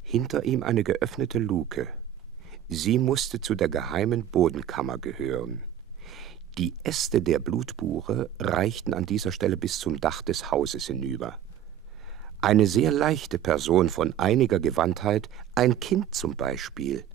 Hinter ihm eine geöffnete Luke. Sie musste zu der geheimen Bodenkammer gehören. Die Äste der Blutbuche reichten an dieser Stelle bis zum Dach des Hauses hinüber. Eine sehr leichte Person von einiger Gewandtheit, ein Kind zum Beispiel,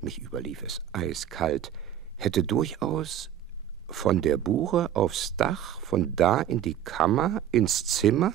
mich überlief es eiskalt, hätte durchaus von der Buche aufs Dach, von da in die Kammer, ins Zimmer,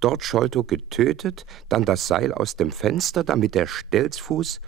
dort Scholto getötet, dann das Seil aus dem Fenster, damit der Stelzfuß.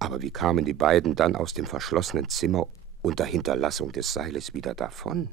Aber wie kamen die beiden dann aus dem verschlossenen Zimmer unter Hinterlassung des Seiles wieder davon?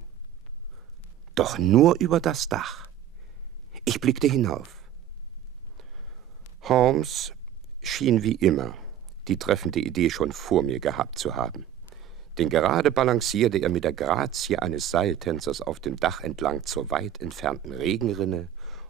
Doch nur über das Dach. Ich blickte hinauf. Holmes schien wie immer die treffende Idee schon vor mir gehabt zu haben. Denn gerade balancierte er mit der Grazie eines Seiltänzers auf dem Dach entlang zur weit entfernten Regenrinne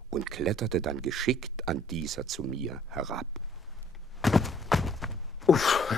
und kletterte dann geschickt an dieser zu mir herab. Uff.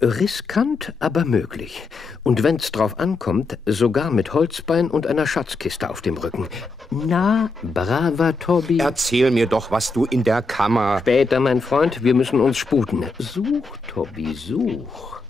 Riskant, aber möglich. Und wenn's drauf ankommt, sogar mit Holzbein und einer Schatzkiste auf dem Rücken. Na, braver Tobi. Erzähl mir doch, was du in der Kammer. Später, mein Freund, wir müssen uns sputen. Such, Tobi, such.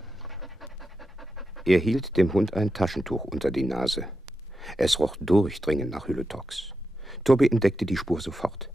Er hielt dem Hund ein Taschentuch unter die Nase. Es roch durchdringend nach Hyletox. Tobi entdeckte die Spur sofort.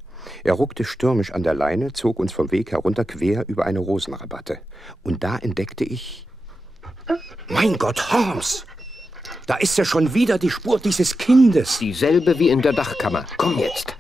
Er ruckte stürmisch an der Leine, zog uns vom Weg herunter quer über eine Rosenrabatte. Und da entdeckte ich. Mein Gott, Holmes! Da ist ja schon wieder die Spur dieses Kindes. Dieselbe wie in der Dachkammer. Komm jetzt.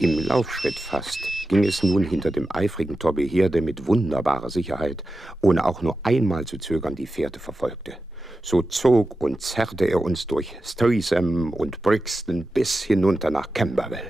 Im Laufschritt fast ging es nun hinter dem eifrigen Tobi her, der mit wunderbarer Sicherheit, ohne auch nur einmal zu zögern, die Fährte verfolgte. So zog und zerrte er uns durch Streatham und Brixton bis hinunter nach Camberwell.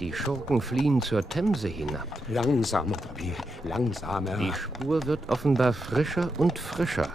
Die Schurken fliehen zur Themse hinab. Langsamer, Tobi, langsamer. Die Spur wird offenbar frischer und frischer.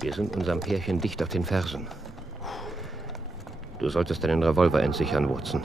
Wir sind unserem Pärchen dicht auf den Fersen. Du solltest deinen Revolver entsichern, Watson.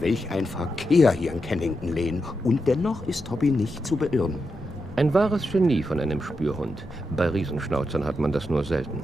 Welch ein Verkehr hier in Kennington Lane. Und dennoch ist Tobi nicht zu beirren. Ein wahres Genie von einem Spürhund. Bei Riesenschnauzern hat man das nur selten.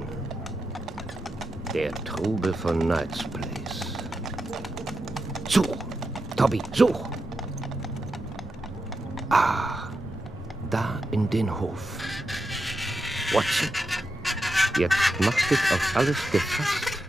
Der Trubel von Knight's Place. Such! Tobi, such! Ah, da in den Hof. Watson, jetzt mach dich auf alles gefasst.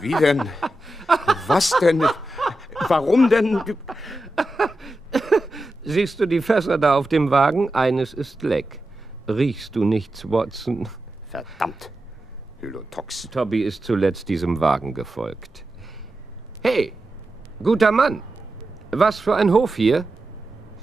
Wie denn? Was denn? Warum denn? Siehst du die Fässer da auf dem Wagen? Eines ist leck. Riechst du nichts, Watson? Verdammt. Hylotox. Toby ist zuletzt diesem Wagen gefolgt. Hey, guter Mann. Was für ein Hof hier?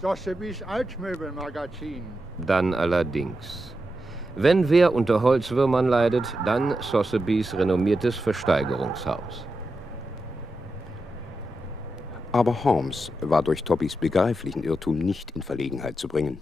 Sotheby's Altmöbelmagazin. Dann allerdings. Wenn wer unter Holzwürmern leidet, dann Sotheby's renommiertes Versteigerungshaus. Aber Holmes war durch Tobbys begreiflichen Irrtum nicht in Verlegenheit zu bringen.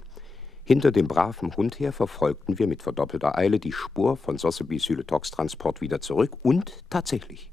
Hinter dem braven Hund her verfolgten wir mit verdoppelter Eile die Spur von Sotheby's Hyletox Transport wieder zurück und tatsächlich.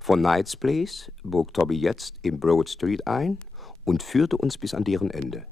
Von Knight's Place bog Tobby jetzt im Broad Street ein und führte uns bis an deren Ende.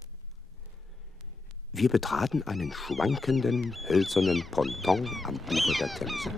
Wir betraten einen schwankenden, hölzernen Ponton am Ufer der Themse.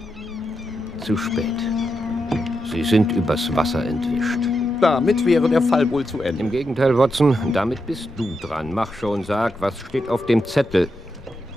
Zu spät. Sie sind übers Wasser entwischt. Damit wäre der Fall wohl zu Ende. Im Gegenteil, Watson, damit bist du dran. Mach schon, sag, was steht auf dem Zettel?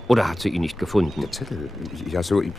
Oder hat sie ihn nicht gefunden? Der Zettel? Ja, so. Ich,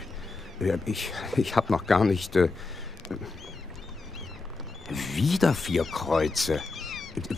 ich, ich habe noch gar nicht. Äh, wieder vier Kreuze.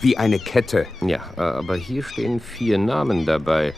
Wie eine Kette. Ja, aber hier stehen vier Namen dabei.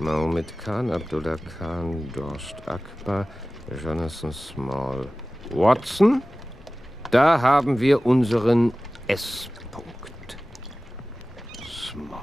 Mahomet Khan, Abdullah Khan, Dorst Akbar, Jonathan Small. Watson? Da haben wir unseren S-Punkt. Small.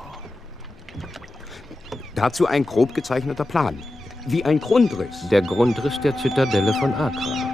Dazu ein grob gezeichneter Plan. Wie ein Grundriss. Der Grundriss der Zitadelle von Agra.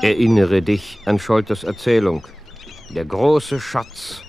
Erinnere dich an Scholters Erzählung. Der große Schatz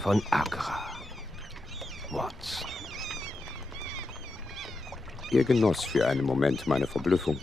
von Agra. Watson. Er genoss für einen Moment meine Verblüffung.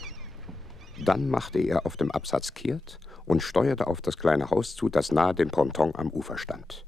Dann machte er auf dem Absatz kehrt und steuerte auf das kleine Haus zu, das nahe dem Ponton am Ufer stand.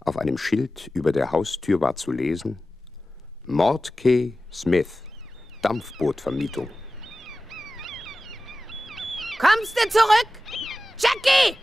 Auf einem Schild über der Haustür war zu lesen Mordkey Smith, Dampfbootvermietung. Kommst du zurück? Jackie!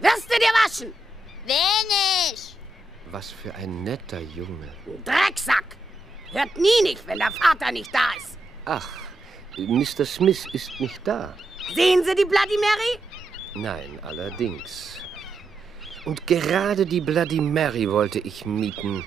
Wirst du dir waschen? Wenig. Was für ein netter Junge. Drecksack! Hört nie nicht, wenn der Vater nicht da ist. Ach, Mr. Smith ist nicht da. Sehen Sie die Bloody Mary? Nein, allerdings. Und gerade die Bloody Mary wollte ich mieten.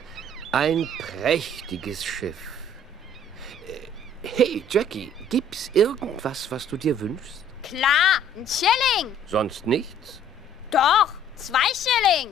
Ein prächtiges Schiff. Äh, Hey, Jackie, gibt's irgendwas, was du dir wünschst? Klar, ein Schilling. Sonst nichts? Doch, zwei Schilling.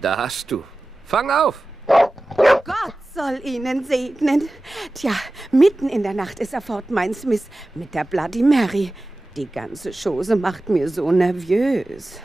Da hast du. Fang auf! Gott soll Ihnen segnen. Tja, mitten in der Nacht ist er fort, mein Smith, mit der Bloody Mary. Die ganze Chose macht mir so nervös.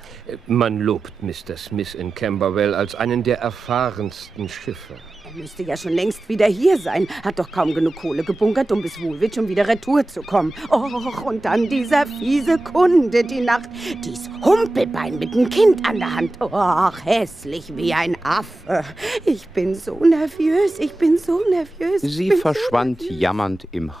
Man lobt Mr. Smith in Camberwell als einen der erfahrensten Schiffer. Er müsste ja schon längst wieder hier sein. Hat doch kaum genug Kohle gebunkert, um bis Woolwich um wieder retour zu kommen. Och, und dann dieser fiese Kunde die Nacht. Dies Humpelbein mit dem Kind an der Hand. Och, hässlich wie ein Affe. Ich bin so nervös, ich bin so nervös. Sie verschwand jammernd im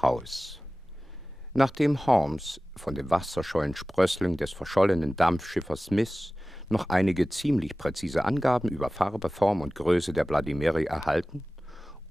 Haus. Nachdem Holmes von dem wasserscheuen Sprössling des verschollenen Dampfschiffers Smith noch einige ziemlich präzise Angaben über Farbe, Form und Größe der Mary erhalten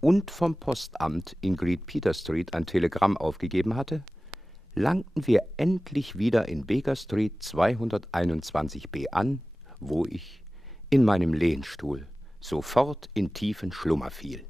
und vom Postamt in Great Peter Street ein Telegramm aufgegeben hatte, langten wir endlich wieder in Baker Street 221b an, wo ich in meinem Lehnstuhl sofort in tiefen Schlummer fiel.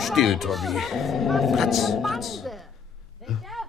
Still, Toby. Platz, Platz.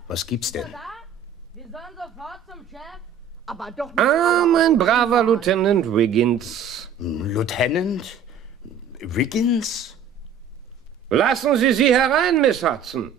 Was gibt's denn? Wir sollen sofort zum Chef. Aber doch nicht. Ah, mein braver Lieutenant Wiggins. Lieutenant Wiggins? Lassen Sie sie herein, Miss Hudson.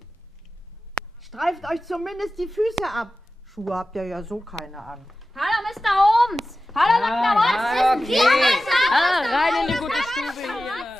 Streift euch zumindest die Füße ab. Schuhe habt ihr ja so keine an. Hallo, Mr. Holmes. Hallo, Dr. Watson. okay. Hier, Mr. Ah, rein in die gute Stube hier.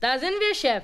Da sind wir, Chef.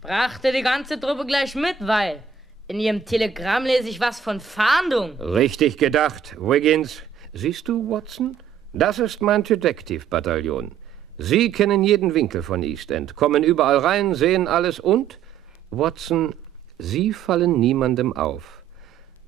Brachte die ganze Truppe gleich mit, weil in Ihrem Telegramm lese ich was von Fahndung. Richtig gedacht, Wiggins. Siehst du, Watson? Das ist mein Detective-Bataillon. Sie kennen jeden Winkel von East End, kommen überall rein, sehen alles und, Watson, Sie fallen niemandem auf.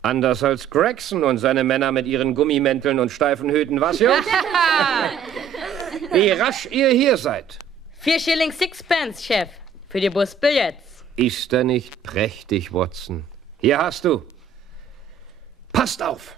Anders als Gregson und seine Männer mit ihren Gummimänteln und steifen Hüten, was, Jungs? Wie rasch ihr hier seid. Vier Schilling Sixpence, Chef. Für die Busbillets. Ist er nicht prächtig, Watson? Hier hast du. Passt auf.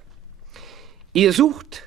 Ihr sucht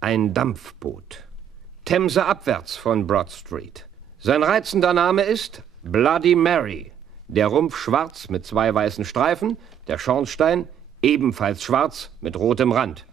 ein Dampfboot. Themse abwärts von Broad Street. Sein reizender Name ist Bloody Mary. Der Rumpf schwarz mit zwei weißen Streifen, der Schornstein ebenfalls schwarz mit rotem Rand.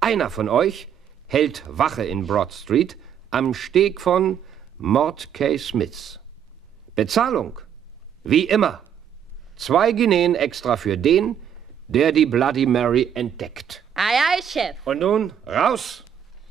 Einer von euch hält Wache in Broad Street am Steg von Mordkay Smiths. Bezahlung, wie immer. Zwei Guineen extra für den, der die Bloody Mary entdeckt. Ei, ei, Chef. Und nun raus!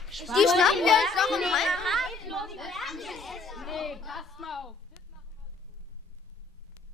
Die schnappen wir uns doch im Nee, passt mal auf.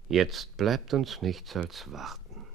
Jetzt bleibt uns nichts als warten.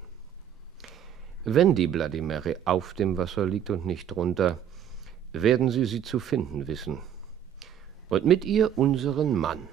Wenn die Bloody Mary auf dem Wasser liegt und nicht drunter, werden Sie sie zu finden wissen. Und mit ihr unseren Mann.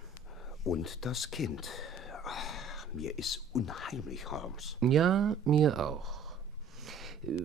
Und das Kind. Ach, mir ist unheimlich, Holmes. Ja, mir auch.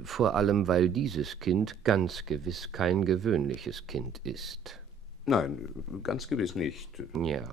Vor allem, weil dieses Kind ganz gewiss kein gewöhnliches Kind ist. Nein, ganz gewiss nicht. Ja.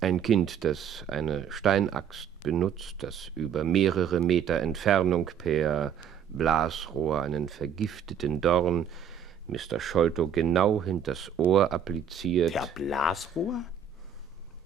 Ein Kind, das eine Steinaxt benutzt, das über mehrere Meter Entfernung per Blasrohr einen vergifteten Dorn Mr. Scholto genau hinters Ohr appliziert. Per Blasrohr?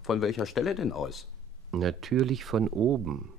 Von welcher Stelle denn aus? Natürlich von oben.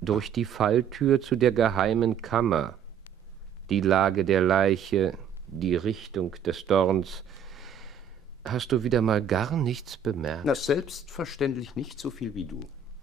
Durch die Falltür zu der geheimen Kammer. Die Lage der Leiche, die Richtung des Dorns. Hast du wieder mal gar nichts bemerkt? Na, selbstverständlich nicht so viel wie du.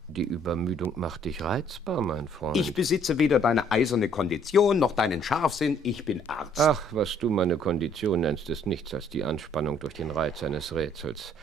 Die Übermüdung macht dich reizbar, mein Freund. Ich besitze weder deine eiserne Kondition noch deinen Scharfsinn. Ich bin Arzt. Ach, was du meine Kondition nennst, ist nichts als die Anspannung durch den Reiz eines Rätsels.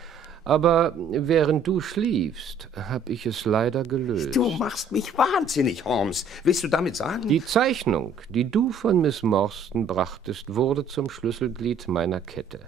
Aber während du schliefst, habe ich es leider gelöst. Du machst mich wahnsinnig, Holmes. Willst du damit sagen? Die Zeichnung, die du von Miss Morstan brachtest, wurde zum Schlüsselglied meiner Kette.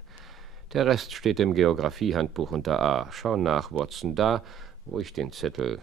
Der Rest steht im Geografiehandbuch unter A. Schau nach, Watson, da, wo ich den Zettel.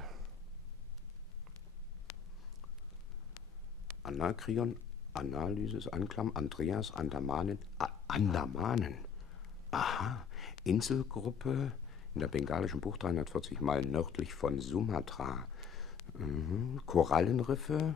Anakrion, Analysis, Anklam, Andreas, Andamanen. A Andamanen. Aha. Inselgruppe in der bengalischen Bucht 340 Meilen nördlich von Sumatra. Mhm. Korallenriffe,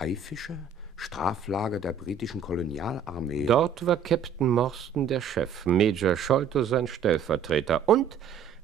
Haifische, Straflager der britischen Kolonialarmee. Dort war Captain Morstan der Chef, Major Sholto sein Stellvertreter und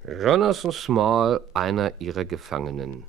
Jonathan Small einer ihrer Gefangenen.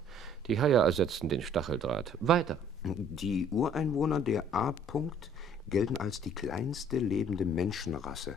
Die Haie ersetzten den Stacheldraht. Weiter. Die Ureinwohner der A. -Punkt gelten als die kleinste lebende Menschenrasse.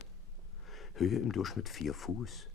Höhe im Durchschnitt vier Fuß.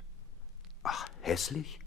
Ach, hässlich?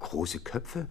Große Köpfe?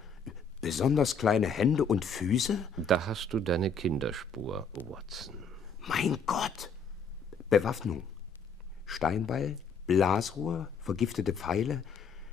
Besonders kleine Hände und Füße? Da hast du deine Kinderspur, Watson. Mein Gott! Bewaffnung. Steinbeil, Blasrohr, vergiftete Pfeile,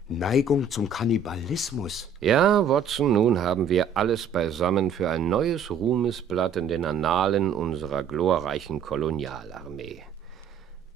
Neigung zum Kannibalismus. Ja, Watson, nun haben wir alles beisammen für ein neues Ruhmesblatt in den Annalen unserer glorreichen Kolonialarmee.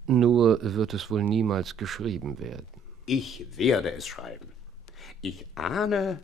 Nur wird es wohl niemals geschrieben werden. Ich werde es schreiben. Ich ahne.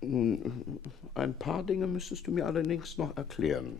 Ein paar Dinge müsstest du mir allerdings noch erklären.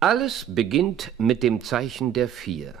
Alles beginnt mit dem Zeichen der Vier.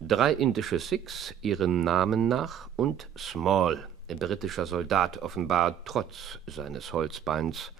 Drei indische Sikhs ihren Namen nach und Small, ein britischer Soldat, offenbar trotz seines Holzbeins.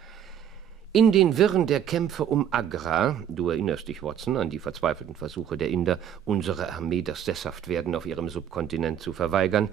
In den Wirren der Kämpfe um Agra, du erinnerst dich, Watson, an die verzweifelten Versuche der Inder, unsere Armee das Sesshaftwerden auf ihrem Subkontinent zu verweigern,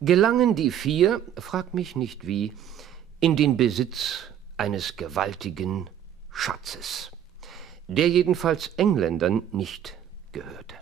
gelangen die vier, frag mich nicht wie, in den Besitz eines gewaltigen Schatzes, der jedenfalls Engländern nicht gehörte.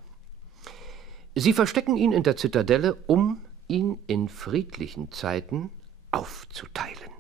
Sie verstecken ihn in der Zitadelle, um ihn in friedlichen Zeiten aufzuteilen.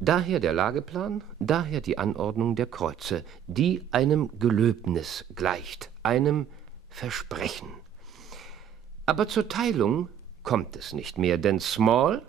Daher der Lageplan, daher die Anordnung der Kreuze, die einem Gelöbnis gleicht, einem Versprechen. Aber zur Teilung kommt es nicht mehr, denn Small,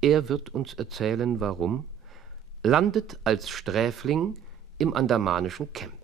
er wird uns erzählen, warum, landet als Sträfling im andamanischen Camp.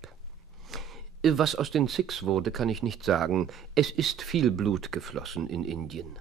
Was aus den Sikhs wurde, kann ich nicht sagen. Es ist viel Blut geflossen in Indien.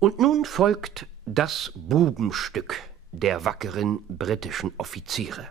Und nun folgt das Bubenstück der wackeren britischen Offiziere.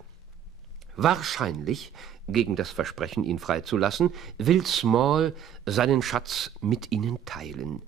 Wahrscheinlich, gegen das Versprechen, ihn freizulassen, will Small seinen Schatz mit ihnen teilen.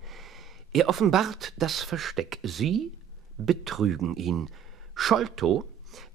Er offenbart das Versteck. Sie betrügen ihn. Sholto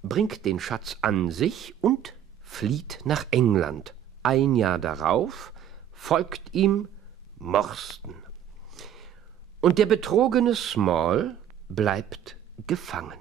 bringt den Schatz an sich und flieht nach England. Ein Jahr darauf folgt ihm Morstan. Und der betrogene Small bleibt gefangen.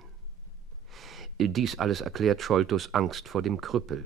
Dies alles erklärt Scholtos Angst vor dem Krüppel.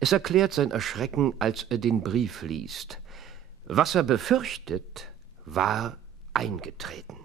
Es erklärt sein Erschrecken, als er den Brief liest. Was er befürchtet, war eingetreten.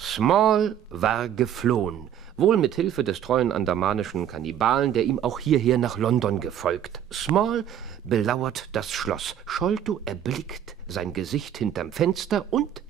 Small war geflohen, wohl mit Hilfe des treuen andamanischen Kannibalen, der ihm auch hierher nach London gefolgt. Small belauert das Schloss. Sholto erblickt sein Gesicht hinterm Fenster und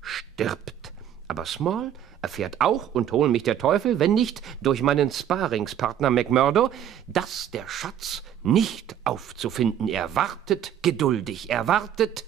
stirbt. Aber Small erfährt auch, und hol mich der Teufel, wenn nicht durch meinen Sparingspartner McMurdo, dass der Schatz nicht aufzufinden. Er wartet geduldig, er wartet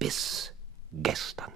bis gestern.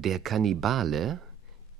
Der Kannibale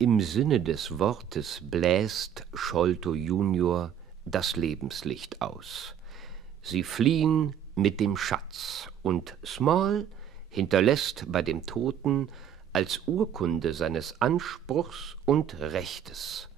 im Sinne des Wortes bläst Scholto Junior das Lebenslicht aus. Sie fliehen mit dem Schatz, und Small hinterlässt bei dem Toten als Urkunde seines Anspruchs und Rechtes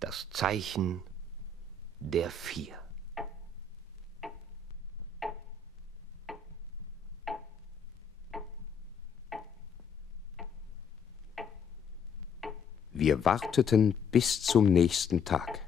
das Zeichen der Vier. Wir warteten bis zum nächsten Tag.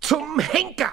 Zum Henker!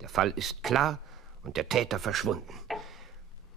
Der Fall ist klar und der Täter verschwunden.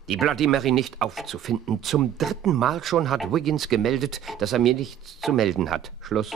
Die Bloody Mary nicht aufzufinden. Zum dritten Mal schon hat Wiggins gemeldet, dass er mir nichts zu melden hat. Schluss.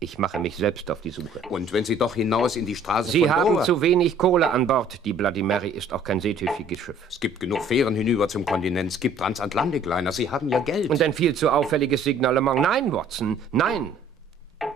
Ich mache mich selbst auf die Suche. Und wenn Sie doch hinaus in die Straße Sie von haben Dover- zu wenig Kohle an Bord. Die Bloody Mary ist auch kein seetüchtiges Schiff. Es gibt genug Fähren hinüber zum Kontinent. Es gibt Transatlantikliner. Sie haben ja Geld. Und ein viel zu auffälliges Signalement. Nein, Watson, nein.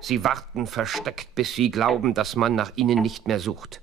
Sie warten versteckt, bis Sie glauben, dass man nach Ihnen nicht mehr sucht.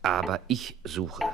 Aber ich suche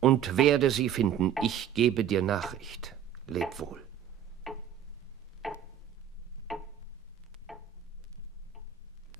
und werde Sie finden. Ich gebe dir Nachricht. Leb wohl.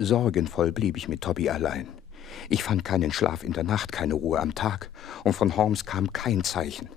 Sorgenvoll blieb ich mit Toby allein. Ich fand keinen Schlaf in der Nacht, keine Ruhe am Tag, und von Holmes kam kein Zeichen.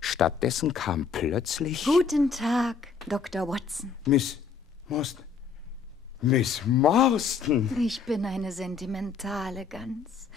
Stattdessen kam plötzlich Guten Tag, Dr. Watson. Miss Morstan. Miss Morstan. Ich bin eine sentimentale Gans.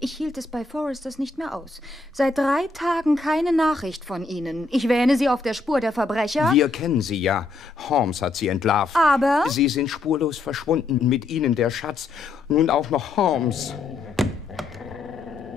Ich hielt es bei Forresters nicht mehr aus. Seit drei Tagen keine Nachricht von Ihnen. Ich wähne Sie auf der Spur der Verbrecher. Wir kennen Sie ja. Holmes hat Sie entlarvt. Aber- Sie sind spurlos verschwunden. Mit Ihnen der Schatz. Nun auch noch Holmes.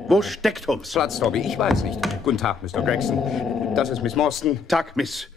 Wo steckt Holmes? Platz, Toby. Ich weiß nicht. Guten Tag, Mr. Gregson. Das ist Miss Morstan. Tag, Miss.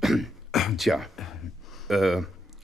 Tja, äh,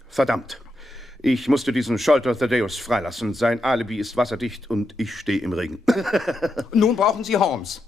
verdammt. Ich musste diesen Scholter Thaddeus freilassen. Sein Alibi ist wasserdicht und ich stehe im Regen. Nun brauchen Sie Holmes.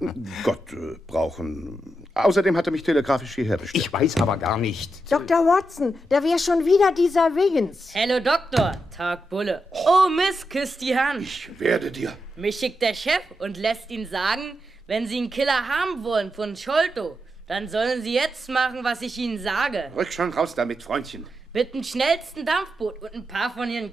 Gott, äh, brauchen. Außerdem hat er mich telegrafisch hierher bestellt. Ich weiß aber gar nicht. Dr. Watson, da wäre schon wieder dieser Wiggins. Hallo Doktor, Tag Bulle. Oh Miss, küsst die Hand. Ich werde dir. Mich schickt der Chef und lässt ihn sagen, wenn Sie einen Killer haben wollen von Scholto, dann sollen Sie jetzt machen, was ich Ihnen sage. Rück schon raus damit, Freundchen. Mit dem schnellsten Dampfboot und ein paar von Ihren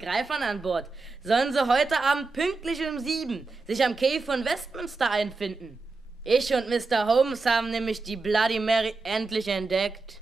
Greifern an Bord sollen Sie heute Abend pünktlich um sieben sich am Quai von Westminster einfinden. Ich und Mr. Holmes haben nämlich die Bloody Mary endlich entdeckt.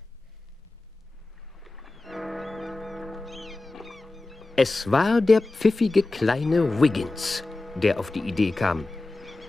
Es war der pfiffige kleine Wiggins, der auf die Idee kam.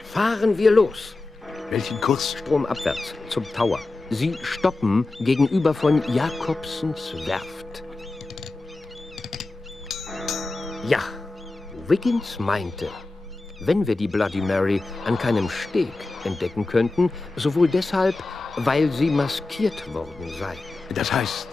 Fahren wir los. Welchen Kurs? Stromabwärts zum Tower. Sie stoppen gegenüber von Jakobsens Werft. Ja, Wiggins meinte, wenn wir die Bloody Mary an keinem Steg entdecken könnten, sowohl deshalb, weil sie maskiert worden sei. Das heißt,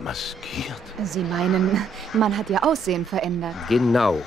maskiert? Sie meinen, man hat Ihr Aussehen verändert. Genau.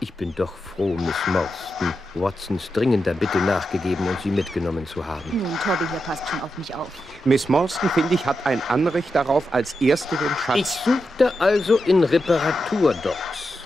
Ich bin doch froh, Miss Morstan, Watsons dringender Bitte nachgegeben und sie mitgenommen zu haben. Nun, Toby hier passt schon auf mich auf. Miss Morstan, finde ich, hat ein Anrecht darauf, als Erste den Schatz... Ich suchte also in Reparaturdocks.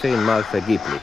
Zehnmal vergeblich.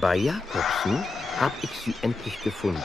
Bei Jakobsen habe ich sie endlich gefunden.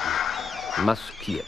Maskiert.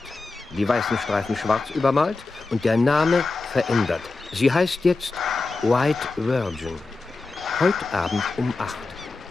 Die weißen Streifen schwarz übermalt und der Name verändert. Sie heißt jetzt White Virgin. Heute Abend um acht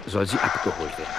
soll sie abgeholt werden.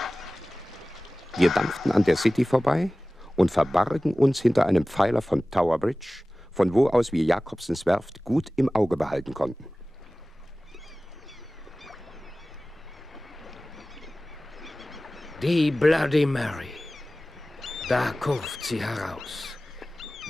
Wir dampften an der City vorbei und verbargen uns hinter einem Pfeiler von Tower Bridge, von wo aus wir Jakobsens Werft gut im Auge behalten konnten. Die Bloody Mary. Da kurft sie heraus.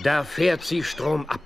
Da fährt sie Strom ab.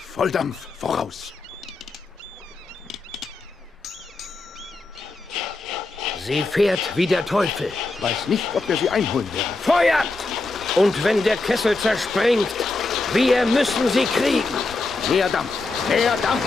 Volldampf voraus. Sie fährt wie der Teufel. Weiß nicht, ob wir sie einholen werden. Feuert! Und wenn der Kessel zerspringt, wir müssen sie kriegen. Mehr Dampf, mehr Dampf.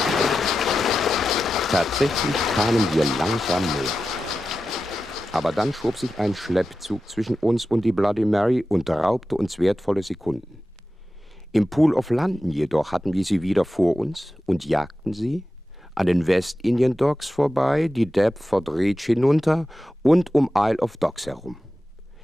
Tatsächlich kamen wir langsam näher. Aber dann schob sich ein Schleppzug zwischen uns und die Bloody Mary und raubte uns wertvolle Sekunden. Im Pool of London jedoch hatten wir sie wieder vor uns und jagten sie an den West Indian Docks vorbei, die Deptford Reach hinunter und um Isle of Dogs herum.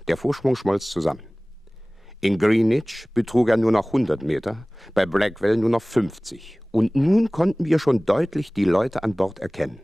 Der Vorsprung schmolz zusammen. In Greenwich betrug er nur noch 100 Meter, bei Blackwell nur noch 50. Und nun konnten wir schon deutlich die Leute an Bord erkennen.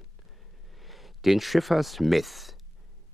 Den Schiffer Smith,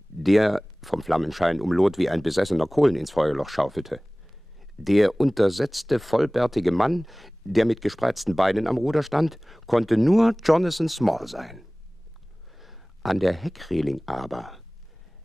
der vom Flammenschein umlot wie ein besessener Kohlen ins Feuerloch schaufelte. Der untersetzte, vollbärtige Mann, der mit gespreizten Beinen am Ruder stand, konnte nur Jonathan Small sein. An der Heckreling aber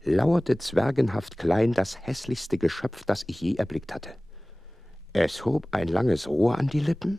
lauerte zwergenhaft klein das hässlichste Geschöpf, das ich je erblickt hatte. Es hob ein langes Rohr an die Lippen,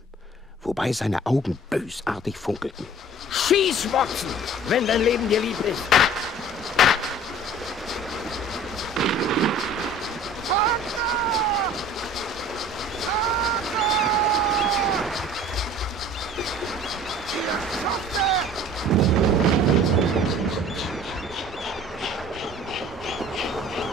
wobei seine Augen bösartig funkelten. Schieß, Watson, wenn dein Leben dir lieb ist.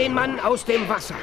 Den Mann aus dem Wasser!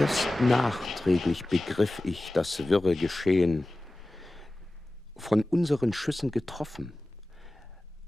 Erst nachträglich begriff ich das wirre Geschehen. Von unseren Schüssen getroffen,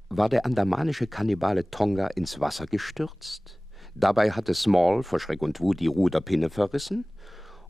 war der andamanische Kannibale Tonga ins Wasser gestürzt. Dabei hatte Small vor Schreck und Wut die Ruderpinne verrissen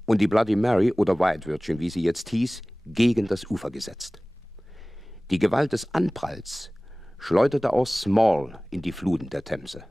und die Bloody Mary oder White Virgin, wie sie jetzt hieß, gegen das Ufer gesetzt. Die Gewalt des Anpralls schleuderte auch Small in die Fluten der Themse.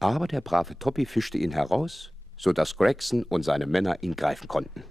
Aber der brave Toppy fischte ihn heraus, so dass Gregson und seine Männer ihn greifen konnten.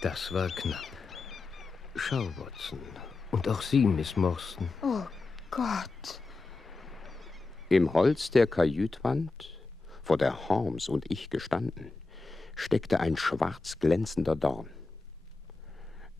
Das war knapp. Schau, Watson. Und auch Sie, Miss Morstan. Oh Gott. Im Holz der Kajütwand, vor der Holmes und ich gestanden, steckte ein schwarz glänzender Dorn.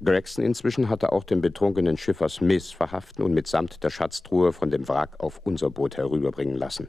Gregson inzwischen hatte auch den betrunkenen Schiffer Smith verhaften und mitsamt der Schatztruhe von dem Wrack auf unser Boot herüberbringen lassen.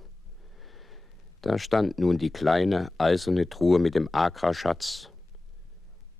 Da stand nun die kleine, eiserne Truhe mit dem Agra-Schatz,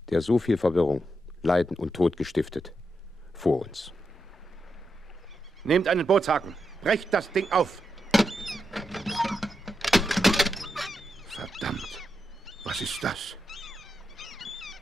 der so viel Verwirrung, Leiden und Tod gestiftet, vor uns. Nehmt einen Bootshaken, brecht das Ding auf. Verdammt, was ist das?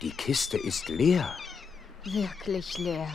Die Kiste ist leer. Wirklich leer.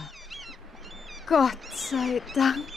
Gott sei Dank.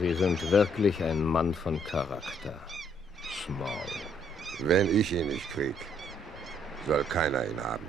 Sie sind wirklich ein Mann von Charakter. Small. Wenn ich ihn nicht krieg, soll keiner ihn haben.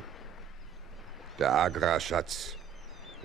Der Agra-Schatz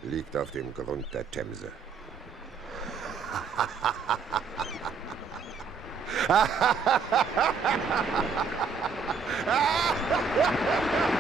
liegt auf dem Grund der Themse.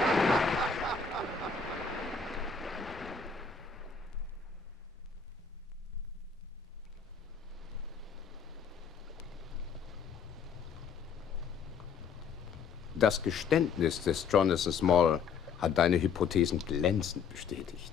Das Geständnis des Jonathan Small hat deine Hypothesen glänzend bestätigt.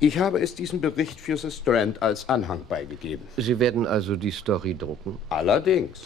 Ich habe es diesem Bericht für The Strand als Anhang beigegeben. Sie werden also die Story drucken? Allerdings.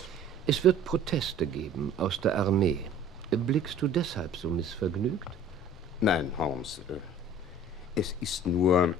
Es wird Proteste geben aus der Armee. Blickst du deshalb so missvergnügt? Nein, Holmes. Es ist nur.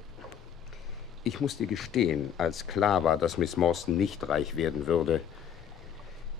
Ich muss dir gestehen, als klar war, dass Miss Morstan nicht reich werden würde,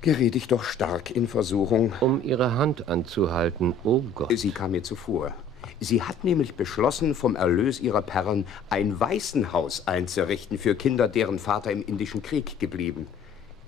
geriet ich doch stark in Versuchung. Um ihre Hand anzuhalten, oh Gott. Sie kam mir zuvor. Sie hat nämlich beschlossen, vom Erlös ihrer Perlen ein Waisenhaus einzurichten für Kinder, deren Vater im Indischen Krieg geblieben.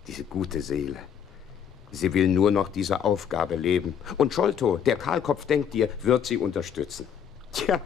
Diese gute Seele. Sie will nur noch diese Aufgabe leben. Und Scholto, der Kahlkopf, denkt dir, wird sie unterstützen. Tja,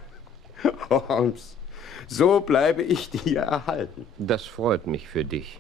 Holmes, so bleibe ich dir erhalten. Das freut mich für dich.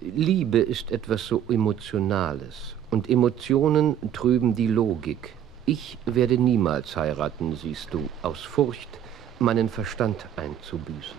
Liebe ist etwas so Emotionales. Und Emotionen trüben die Logik. Ich werde niemals heiraten, siehst du, aus Furcht, meinen Verstand einzubüßen.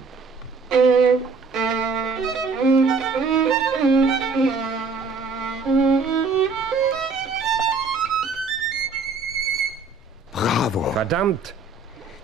Bravo. Verdammt!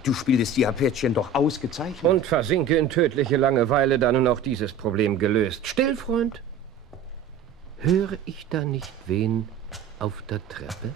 Du spieltest die Apätchen doch ausgezeichnet. Und versinke in tödliche Langeweile, da nun auch dieses Problem gelöst. Still, Freund! Höre ich da nicht wen auf der Treppe?